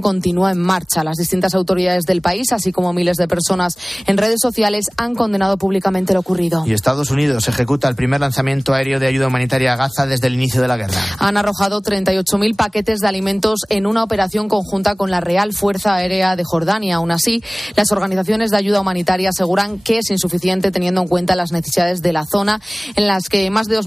continúa en marcha. Las distintas autoridades del país, así como miles de personas en redes sociales, han condenado públicamente lo ocurrido. Y Estados Unidos ejecuta el primer lanzamiento aéreo de ayuda humanitaria a Gaza desde el inicio de la guerra. Han arrojado 38.000 paquetes de alimentos en una operación conjunta con la Real Fuerza Aérea de Jordania. Aún así, las organizaciones de ayuda humanitaria aseguran que es insuficiente teniendo en cuenta las necesidades de la zona en las que más de dos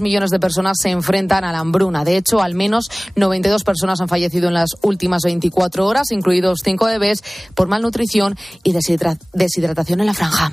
millones de personas se enfrentan a la hambruna. De hecho, al menos 92 personas han fallecido en las últimas 24 horas, incluidos cinco bebés, por malnutrición y deshidra- deshidratación en la franja.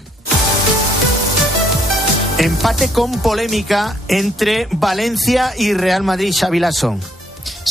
Empate con polémica entre Valencia y Real Madrid, Xavi Lasso.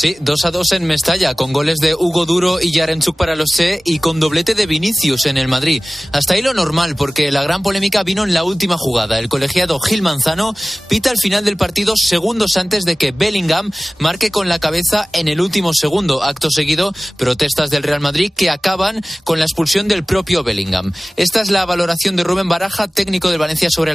Sí, 2 a 2 en Mestalla, con goles de Hugo Duro y Yarenchuk para los C y con doblete de Vinicius en el Madrid. Hasta ahí lo normal, porque la gran polémica vino en la última jugada. El colegiado Gil Manzano pita al final del partido segundos antes de que Bellingham marque con la cabeza en el último segundo. Acto seguido, protestas del Real Madrid que acaban con la expulsión del propio Bellingham. Esta es la valoración de Rubén Baraja, técnico del Valencia, sobre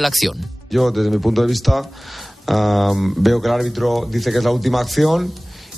la acción. Yo, desde mi punto de vista, veo que el árbitro dice que es la última acción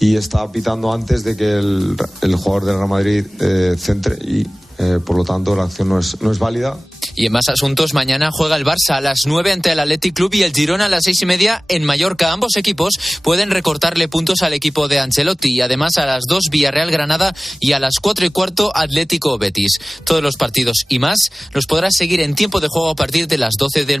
y está pitando antes de que el, el jugador del Real Madrid eh, centre y, eh, por lo tanto, la acción no es, no es válida. Y en más asuntos, mañana juega el Barça a las 9 ante el Athletic Club y el Girona a las seis y media en Mallorca. Ambos equipos pueden recortarle puntos al equipo de Ancelotti y además a las 2 Villarreal Granada y a las 4 y cuarto Atlético Betis. Todos los partidos y más los podrás seguir en tiempo de juego a partir de las 12 del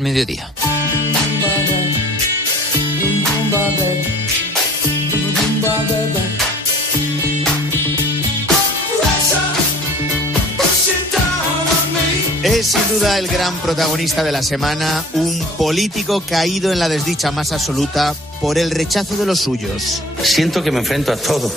mediodía. Es sin duda el gran protagonista de la semana, un político caído en la desdicha más absoluta por el rechazo de los suyos. Siento que me enfrento a todo.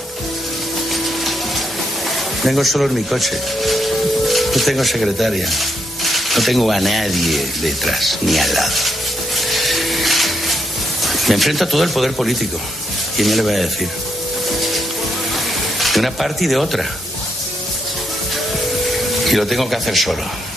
Vengo solo en mi coche. No tengo secretaria. No tengo a nadie detrás ni al lado. Me enfrento a todo el poder político. ¿Quién me le va a decir? De una parte y de otra. Y lo tengo que hacer solo.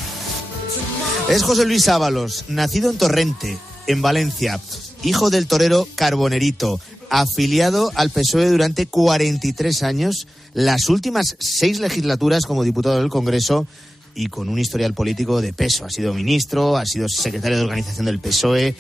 Es José Luis Ábalos, nacido en Torrente, en Valencia, hijo del torero Carbonerito, afiliado al PSOE durante 43 años, las últimas seis legislaturas como diputado del Congreso y con un historial político de peso. Ha sido ministro, ha sido secretario de organización del PSOE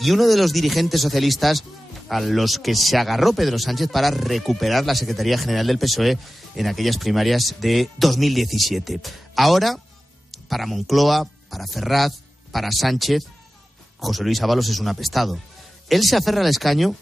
y uno de los dirigentes socialistas a los que se agarró Pedro Sánchez para recuperar la Secretaría General del PSOE en aquellas primarias de 2017. Ahora para Moncloa, para Ferraz, para Sánchez, José Luis Ábalos es un apestado. Él se aferra al escaño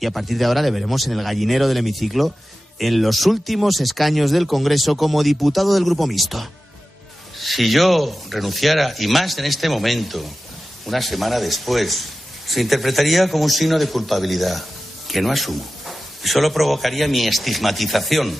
y a partir de ahora le veremos en el gallinero del hemiciclo en los últimos escaños del Congreso como diputado del Grupo Mixto. Si yo renunciara, y más en este momento, una semana después, se interpretaría como un signo de culpabilidad que no asumo. Y solo provocaría mi estigmatización,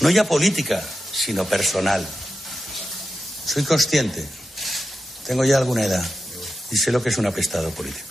no ya política, sino personal. Soy consciente, tengo ya alguna edad y sé lo que es un apestado político.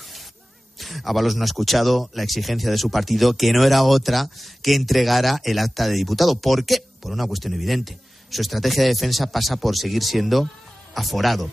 Ábalos no ha escuchado la exigencia de su partido, que no era otra que entregara el acta de diputado. ¿Por qué? Por una cuestión evidente. Su estrategia de defensa pasa por seguir siendo aforado.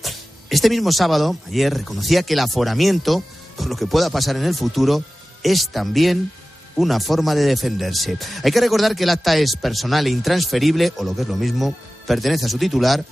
Este mismo sábado, ayer, reconocía que el aforamiento, por lo que pueda pasar en el futuro, es también una forma de defenderse. Hay que recordar que el acta es personal e intransferible, o lo que es lo mismo, pertenece a su titular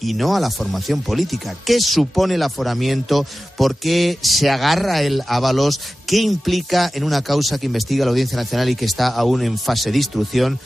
y no a la formación política. ¿Qué supone el aforamiento? ¿Por qué se agarra el Ábalos? ¿Qué implica en una causa que investiga la Audiencia Nacional y que está aún en fase de instrucción?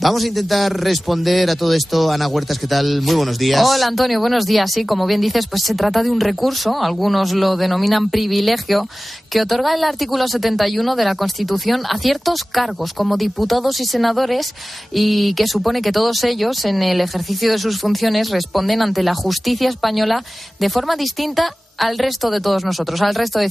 Vamos a intentar responder a todo esto. Ana Huertas, ¿qué tal? Muy buenos días. Hola, Antonio, buenos días. Sí, como bien dices, pues se trata de un recurso, algunos lo denominan privilegio, que otorga el artículo 71 de la Constitución a ciertos cargos como diputados y senadores y que supone que todos ellos, en el ejercicio de sus funciones, responden ante la justicia española de forma distinta al resto de todos nosotros, al resto de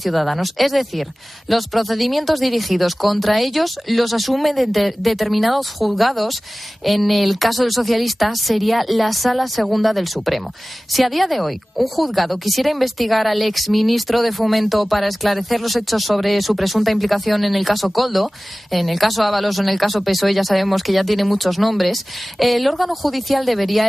ciudadanos. Es decir, los procedimientos dirigidos contra ellos los asume de determinados juzgados. En el caso del socialista sería la Sala Segunda del Supremo. Si a día de hoy un juzgado quisiera investigar al exministro de Fomento para esclarecer los hechos sobre su presunta implicación en el caso Coldo, en el caso Ábalos o en el caso PSOE, ya sabemos que ya tiene muchos nombres, el órgano judicial debería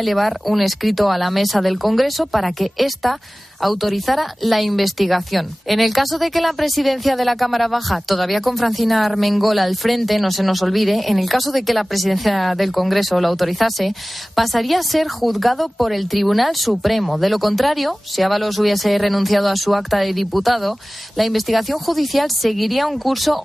elevar un escrito a la mesa del Congreso para que ésta autorizara la investigación. En el caso de que la presidencia de la Cámara Baja, todavía con Francina Armengol al frente, no se nos olvide, en el caso de que la presidencia del Congreso lo autorizase, pasaría a ser juzgado por el Tribunal Supremo. De lo contrario, si Ábalos hubiese renunciado a su acta de diputado, la investigación judicial seguiría un curso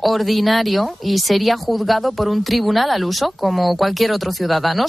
ordinario y sería juzgado por un tribunal al uso, como cualquier otro ciudadano.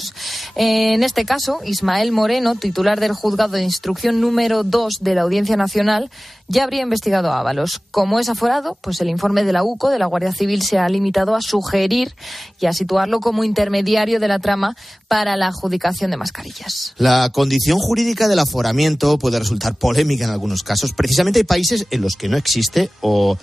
En este caso, Ismael Moreno, titular del juzgado de instrucción número 2 de la Audiencia Nacional ya habría investigado a Ábalos. Como es aforado, pues el informe de la UCO, de la Guardia Civil, se ha limitado a sugerir y a situarlo como intermediario de la trama para la adjudicación de mascarillas. La condición jurídica del aforamiento puede resultar polémica en algunos casos. Precisamente hay países en los que no existe o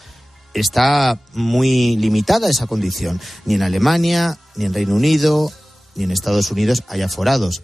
está muy limitada esa condición. Ni en Alemania, ni en Reino Unido, ni en Estados Unidos hay aforados.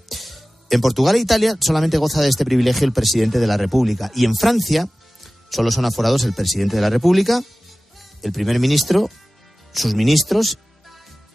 En Portugal e Italia solamente goza de este privilegio el presidente de la República. Y en Francia solo son aforados el presidente de la República, el primer ministro, sus ministros.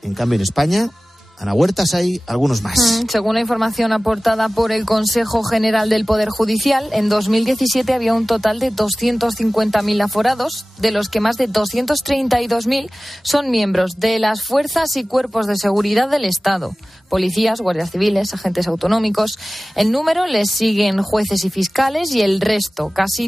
En cambio, en España Ana Huertas, hay algunos más. Mm, según la información aportada por el Consejo General del Poder Judicial, en 2017 había un total de 250.000 aforados, de los que más de 232.000 son miembros de las fuerzas y cuerpos de seguridad del Estado, policías, guardias civiles, agentes autonómicos. El número les siguen jueces y fiscales y el resto, casi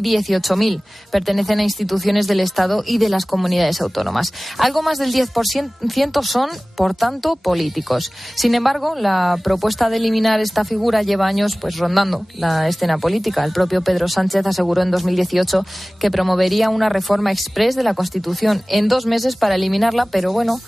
18.000, pertenecen a instituciones del Estado y de las comunidades autónomas. Algo más del 10% son, por tanto, políticos. Sin embargo, la propuesta de eliminar esta figura lleva años pues rondando la escena política. El propio Pedro Sánchez aseguró en 2018 que promovería una reforma express de la Constitución en dos meses para eliminarla, pero bueno,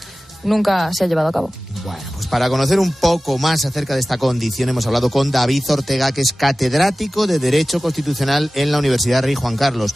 nunca se ha llevado a cabo. Bueno, pues para conocer un poco más acerca de esta condición hemos hablado con David Ortega, que es catedrático de Derecho Constitucional en la Universidad Rey Juan Carlos.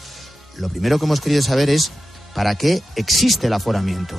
Lo primero que hemos querido saber es ¿para qué existe el aforamiento?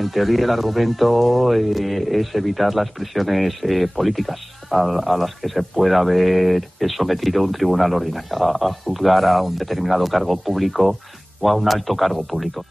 En teoría, el argumento eh, es evitar las presiones eh, políticas a, las que se pueda haber sometido un tribunal ordinario, a, juzgar a un determinado cargo público o a un alto cargo público.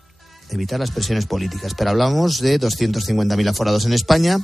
Evitar las presiones políticas. Pero hablamos de 250.000 aforados en España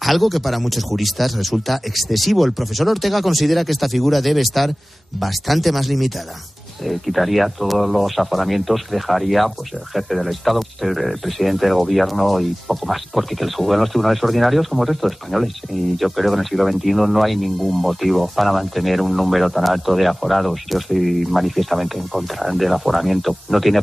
algo que para muchos juristas resulta excesivo. El profesor Ortega considera que esta figura debe estar bastante más limitada. Eh, quitaría todos los aforamientos que dejaría pues el jefe del Estado, el, presidente del gobierno y poco más, porque que les juzguen los tribunales ordinarios como el resto de españoles. Y yo creo que en el siglo XXI no hay ningún motivo para mantener un número tan alto de aforados. Yo estoy manifiestamente en contra del aforamiento. No tiene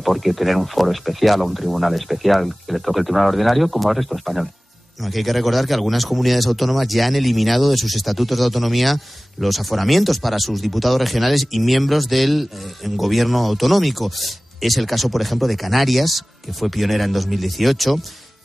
por qué tener un foro especial o un tribunal especial que le toque el tribunal ordinario como el resto de españoles. Aquí hay que recordar que algunas comunidades autónomas ya han eliminado de sus estatutos de autonomía los aforamientos para sus diputados regionales y miembros del eh, gobierno autonómico. Es el caso, por ejemplo, de Canarias, que fue pionera en 2018,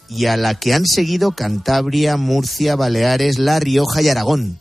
y a la que han seguido Cantabria, Murcia, Baleares, La Rioja y Aragón.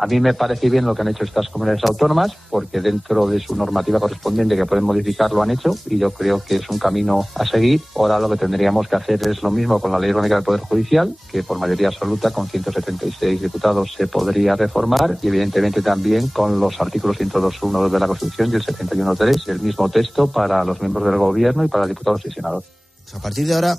A mí me parece bien lo que han hecho estas comunidades autónomas, porque dentro de su normativa correspondiente que pueden modificar lo han hecho y yo creo que es un camino a seguir. Ahora lo que tendríamos que hacer es lo mismo con la Ley Orgánica del Poder Judicial, que por mayoría absoluta con 176 diputados se podría reformar y evidentemente también con los artículos 102.1 de la Constitución y el 71.3, el mismo texto para los miembros del Gobierno y para diputados y senadores. Pues a partir de ahora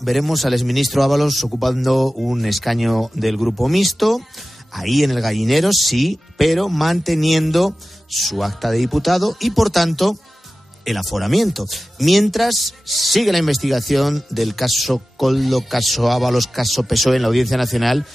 veremos al exministro Ábalos ocupando un escaño del grupo mixto ahí en el gallinero, sí, pero manteniendo su acta de diputado y, por tanto, el aforamiento. Mientras sigue la investigación del caso Coldo, caso Ábalos, caso PSOE en la Audiencia Nacional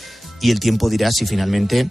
y el tiempo dirá si finalmente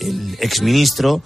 el exministro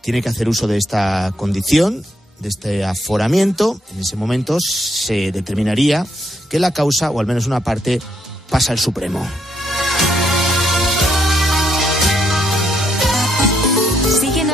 tiene que hacer uso de esta condición, de este aforamiento. En ese momento se determinaría que la causa, o al menos una parte, pasa al Supremo.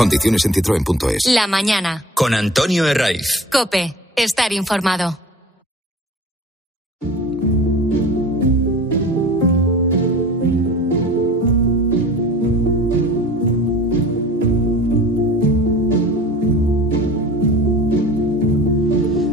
Condiciones en citroen.es. La mañana. Con Antonio Herraiz. Cope. Estar informado.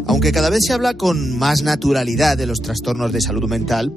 Aunque cada vez se habla con más naturalidad de los trastornos de salud mental,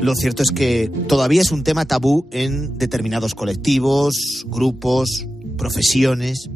lo cierto es que todavía es un tema tabú en determinados colectivos, grupos, profesiones.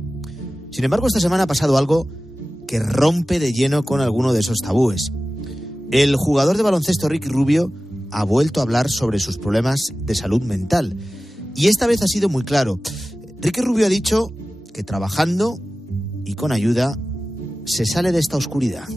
Sin embargo, esta semana ha pasado algo que rompe de lleno con alguno de esos tabúes. El jugador de baloncesto Ricky Rubio ha vuelto a hablar sobre sus problemas de salud mental. Y esta vez ha sido muy claro. Ricky Rubio ha dicho que trabajando y con ayuda se sale de esta oscuridad.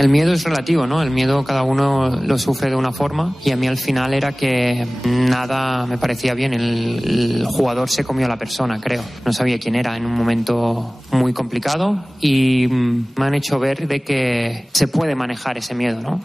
El miedo es relativo, ¿no? El miedo cada uno lo sufre de una forma y a mí al final era que nada me parecía bien. El, jugador se comió a la persona, creo. No sabía quién era en un momento muy complicado y me han hecho ver de que se puede manejar ese miedo, ¿no?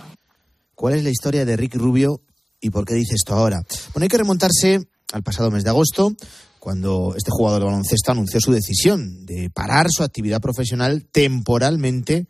¿Cuál es la historia de Rick Rubio y por qué dice esto ahora? Bueno, hay que remontarse al pasado mes de agosto, cuando este jugador de baloncesto anunció su decisión de parar su actividad profesional temporalmente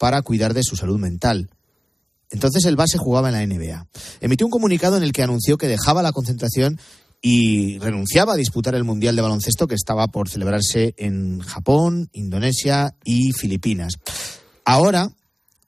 para cuidar de su salud mental. Entonces el base jugaba en la NBA. Emitió un comunicado en el que anunció que dejaba la concentración y renunciaba a disputar el Mundial de Baloncesto que estaba por celebrarse en Japón, Indonesia y Filipinas. Ahora,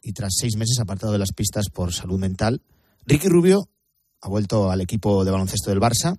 y tras seis meses apartado de las pistas por salud mental, Ricky Rubio ha vuelto al equipo de baloncesto del Barça,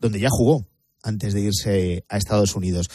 donde ya jugó antes de irse a Estados Unidos.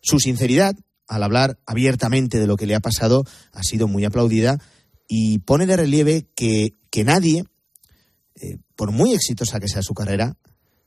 Su sinceridad al hablar abiertamente de lo que le ha pasado, ha sido muy aplaudida y pone de relieve que, que nadie, eh, por muy exitosa que sea su carrera,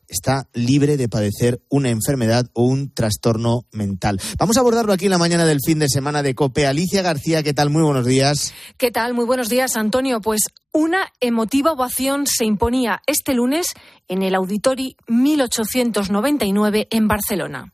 está libre de padecer una enfermedad o un trastorno mental. Vamos a abordarlo aquí en la mañana del fin de semana de COPE. Alicia García, ¿qué tal? Muy buenos días. ¿Qué tal? Muy buenos días, Antonio. Pues una emotiva ovación se imponía este lunes en el Auditori 1899 en Barcelona.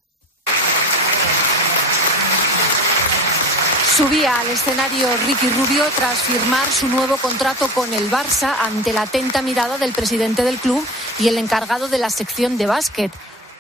Subía al escenario Ricky Rubio tras firmar su nuevo contrato con el Barça ante la atenta mirada del presidente del club y el encargado de la sección de básquet.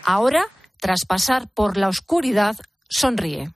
Ahora, tras pasar por la oscuridad, sonríe.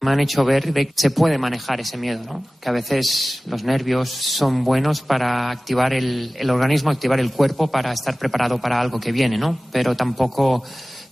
Me han hecho ver que se puede manejar ese miedo, ¿no? que a veces los nervios son buenos para activar el, el organismo, activar el cuerpo para estar preparado para algo que viene, ¿no? pero tampoco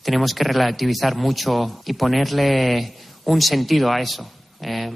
tenemos que relativizar mucho y ponerle un sentido a eso. Eh,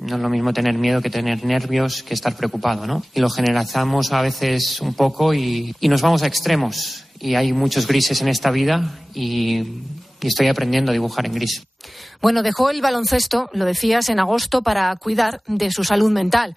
no es lo mismo tener miedo que tener nervios, que estar preocupado, ¿no? Y lo generalizamos a veces un poco y, nos vamos a extremos. Y hay muchos grises en esta vida y, y estoy aprendiendo a dibujar en gris. Bueno, dejó el baloncesto, lo decías, en agosto para cuidar de su salud mental.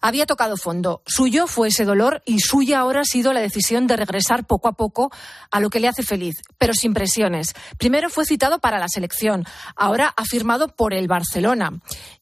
Había tocado fondo. Suyo fue ese dolor y suya ahora ha sido la decisión de regresar poco a poco a lo que le hace feliz, pero sin presiones. Primero fue citado para la selección, ahora ha firmado por el Barcelona.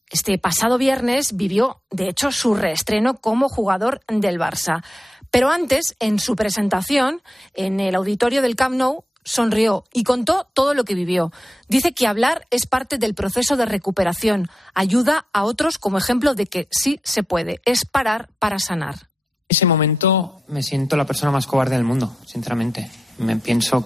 Este pasado viernes vivió, de hecho, su reestreno como jugador del Barça. Pero antes, en su presentación, en el auditorio del Camp Nou, sonrió y contó todo lo que vivió. Dice que hablar es parte del proceso de recuperación. Ayuda a otros como ejemplo de que sí se puede. Es parar para sanar. Ese momento me siento la persona más cobarde del mundo, sinceramente. Me pienso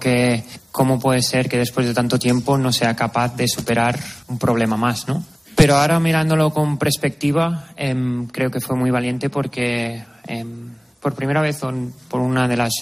que cómo puede ser que después de tanto tiempo no sea capaz de superar un problema más, ¿no? Pero ahora mirándolo con perspectiva, em, creo que fue muy valiente porque em, por primera vez, por una de las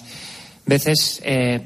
veces, eh,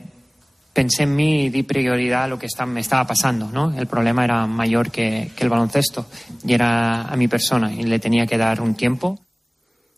pensé en mí y di prioridad a lo que me estaba pasando, ¿no? El problema era mayor que, el baloncesto y era a mi persona y le tenía que dar un tiempo.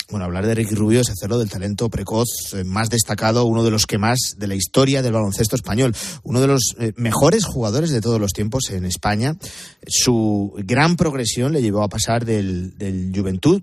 Bueno, hablar de Ricky Rubio es hacerlo del talento precoz eh, más destacado, uno de los que más de la historia del baloncesto español, uno de los eh, mejores jugadores de todos los tiempos en España. Su gran progresión le llevó a pasar del, Juventud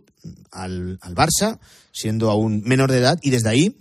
al, al Barça, siendo aún menor de edad, y desde ahí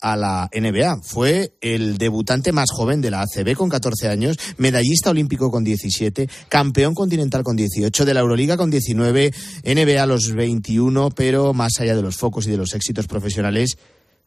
a la NBA. Fue el debutante más joven de la ACB con 14 años, medallista olímpico con 17, campeón continental con 18, de la Euroliga con 19, NBA a los 21, pero más allá de los focos y de los éxitos profesionales,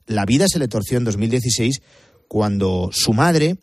la vida se le torció en 2016 cuando su madre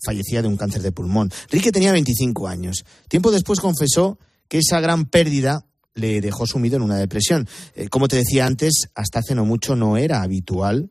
fallecía de un cáncer de pulmón. Rique tenía 25 años. Tiempo después confesó que esa gran pérdida le dejó sumido en una depresión. Eh, como te decía antes, hasta hace no mucho no era habitual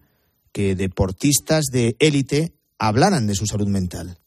que deportistas de élite hablaran de su salud mental.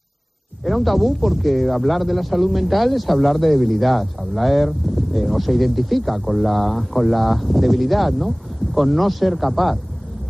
Era un tabú porque hablar de la salud mental es hablar de debilidad, hablar eh, o se identifica con la, con la debilidad, ¿no? Con no ser capaz.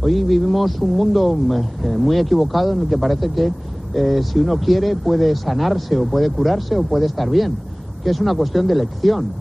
Hoy vivimos un mundo eh, muy equivocado en el que parece que eh, si uno quiere puede sanarse o puede curarse o puede estar bien, que es una cuestión de elección.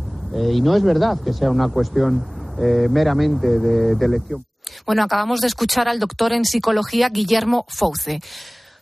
y no es verdad que sea una cuestión meramente de, de elección. Bueno, acabamos de escuchar al doctor en psicología Guillermo Fouce.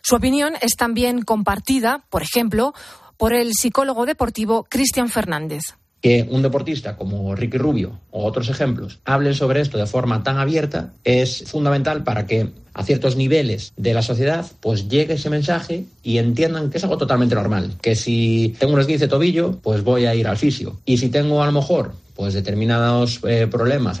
Su opinión es también compartida, por ejemplo, por el psicólogo deportivo Cristian Fernández que un deportista como Ricky Rubio o otros ejemplos hablen sobre esto de forma tan abierta es fundamental para que a ciertos niveles de la sociedad pues llegue ese mensaje y entiendan que es algo totalmente normal, que si tengo un esguince de tobillo, pues voy a ir al fisio y si tengo a lo mejor pues determinados eh, problemas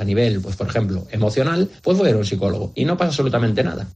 a nivel, pues por ejemplo, emocional, pues voy a ir a un psicólogo y no pasa absolutamente nada.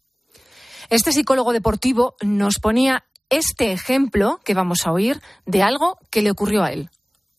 Este psicólogo deportivo nos ponía este ejemplo que vamos a oír de algo que le ocurrió a él.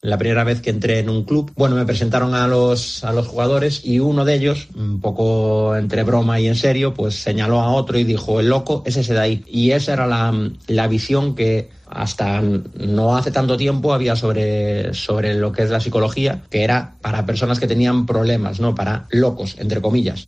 La primera vez que entré en un club, bueno, me presentaron a los, a los jugadores y uno de ellos, un poco entre broma y en serio, pues señaló a otro y dijo, el loco es ese de ahí. Y esa era la, la visión que hasta no hace tanto tiempo había sobre, sobre lo que es la psicología, que era para personas que tenían problemas, ¿no? Para locos, entre comillas.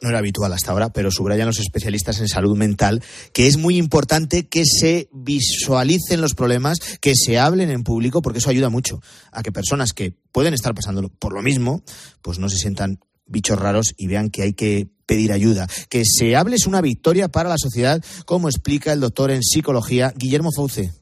No era habitual hasta ahora, pero subrayan los especialistas en salud mental que es muy importante que se visualicen los problemas, que se hablen en público, porque eso ayuda mucho a que personas que pueden estar pasando por lo mismo, pues no se sientan bichos raros y vean que hay que pedir ayuda. Que se hable es una victoria para la sociedad, como explica el doctor en psicología Guillermo Fauce.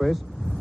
Es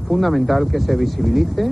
fundamental que se visibilice,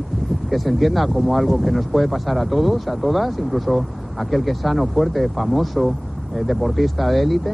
que se entienda como algo que nos puede pasar a todos, a todas, incluso aquel que es sano, fuerte, famoso, eh, deportista de élite,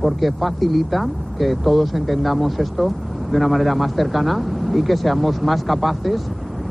porque facilita que todos entendamos esto de una manera más cercana y que seamos más capaces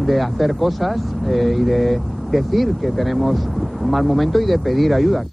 de hacer cosas eh, y de decir que tenemos un mal momento y de pedir ayuda.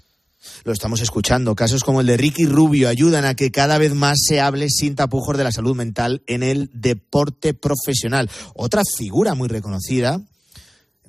Lo estamos escuchando. Casos como el de Ricky Rubio ayudan a que cada vez más se hable sin tapujos de la salud mental en el deporte profesional. Otra figura muy reconocida,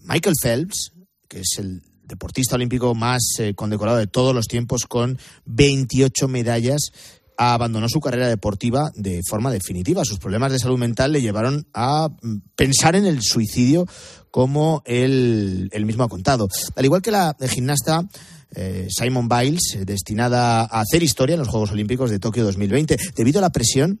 Michael Phelps, que es el deportista olímpico más eh, condecorado de todos los tiempos con 28 medallas abandonó su carrera deportiva de forma definitiva. Sus problemas de salud mental le llevaron a mm, pensar en el suicidio como él, mismo ha contado. Al igual que la gimnasta eh, Simon Biles, eh, destinada a hacer historia en los Juegos Olímpicos de Tokio 2020. Debido a la presión,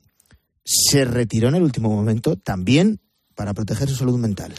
se retiró en el último momento también para proteger su salud mental.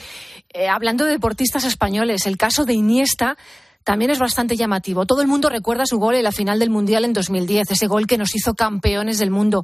Eh, hablando de deportistas españoles, el caso de Iniesta también es bastante llamativo. Todo el mundo recuerda su gol en la final del Mundial en 2010, ese gol que nos hizo campeones del mundo.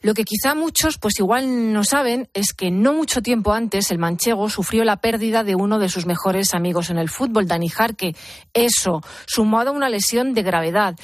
Lo que quizá muchos pues igual no saben es que no mucho tiempo antes el manchego sufrió la pérdida de uno de sus mejores amigos en el fútbol, Dani Jarque. Eso, sumado a una lesión de gravedad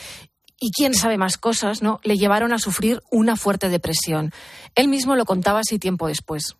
y quién sabe más cosas, ¿no? Le llevaron a sufrir una fuerte depresión. Él mismo lo contaba así tiempo después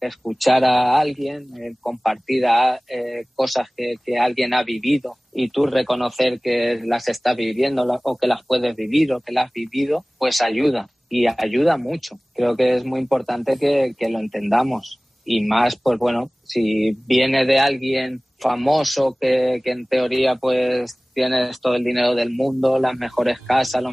escuchar a alguien, eh, compartir eh, cosas que, alguien ha vivido y tú reconocer que las estás viviendo o que las puedes vivir o que las has vivido, pues ayuda y ayuda mucho. Creo que es muy importante que, que lo entendamos y más, pues bueno, si viene de alguien famoso que, que en teoría pues tienes todo el dinero del mundo, las mejores casas, los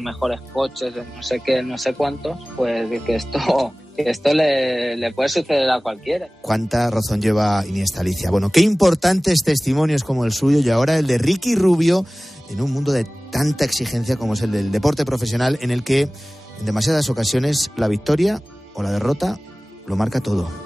mejores coches, no sé qué, no sé cuántos, pues que esto esto le, puede suceder a cualquiera. ¿Cuánta razón lleva Iniesta Alicia? Bueno, qué importantes testimonios como el suyo y ahora el de Ricky Rubio en un mundo de tanta exigencia como es el del deporte profesional en el que en demasiadas ocasiones la victoria o la derrota lo marca todo.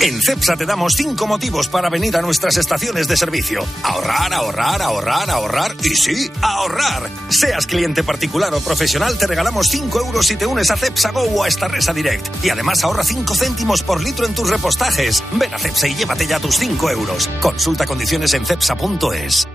En CEPSA te damos cinco motivos para venir a nuestras estaciones de servicio. Ahorrar, ahorrar, ahorrar, ahorrar y sí, ahorrar. Seas cliente particular o profesional, te regalamos 5 euros si te unes a CEPSA Go o a esta Resa Direct. Y además ahorra 5 céntimos por litro en tus repostajes. Ven a CEPSA y llévate ya tus 5 euros. Consulta condiciones en CEPSA.es.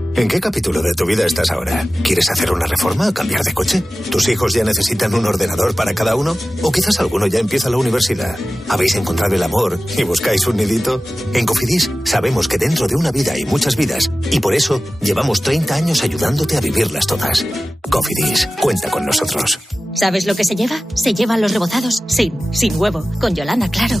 ¿En qué capítulo de tu vida estás ahora? ¿Quieres hacer una reforma o cambiar de coche? ¿Tus hijos ya necesitan un ordenador para cada uno? ¿O quizás alguno ya empieza la universidad? ¿Habéis encontrado el amor y buscáis un nidito? En Cofidis sabemos que dentro de una vida hay muchas vidas y por eso llevamos 30 años ayudándote a vivirlas todas. Cofidis, cuenta con nosotros. ¿Sabes lo que se lleva? Se llevan los rebozados sin, sin huevo. Con Yolanda, claro.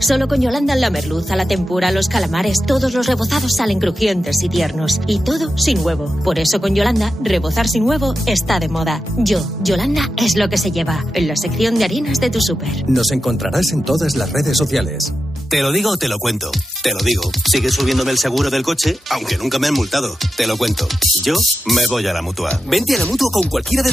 Solo con Yolanda la merluza, la tempura, los calamares, todos los rebozados salen crujientes y tiernos. Y todo sin huevo. Por eso con Yolanda, rebozar sin huevo está de moda. Yo, Yolanda, es lo que se lleva. En la sección de harinas de tu súper. Nos encontrarás en todas las redes sociales. Te lo digo o te lo cuento. Te lo digo. Sigue subiéndome el seguro del coche, aunque nunca me han multado. Te lo cuento. Yo me voy a la mutua. Vente a la mutua con cualquiera de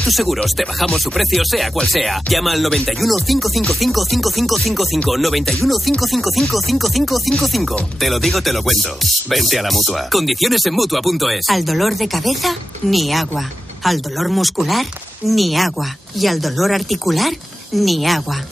tus seguros. Te bajamos su precio, sea cual sea. Llama al 91 555 5555. 91 555 5555. Te lo digo, te lo cuento. Vente a la mutua. Condiciones en mutua.es. Al dolor de cabeza, ni agua. Al dolor muscular, ni agua. Y al dolor articular, ni agua.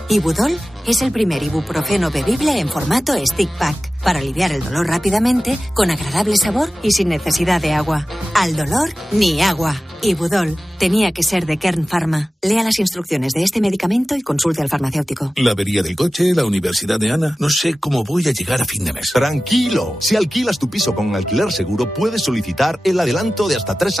Ibudol es el primer ibuprofeno bebible en formato stick pack para aliviar el dolor rápidamente, con agradable sabor y sin necesidad de agua. Al dolor, ni agua. Ibudol tenía que ser de Kern Pharma. Lea las instrucciones de este medicamento y consulte al farmacéutico. La avería del coche, la universidad de Ana. No sé cómo voy a llegar a fin de mes. Tranquilo. Si alquilas tu piso con alquiler seguro, puedes solicitar el adelanto de hasta tres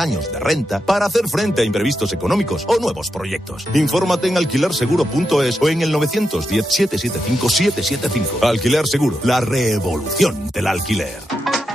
años de renta para hacer frente a imprevistos económicos o nuevos proyectos. Infórmate en alquilerseguro.es o en el 910 775 775. Alquiler Seguro, la revolución del alquiler.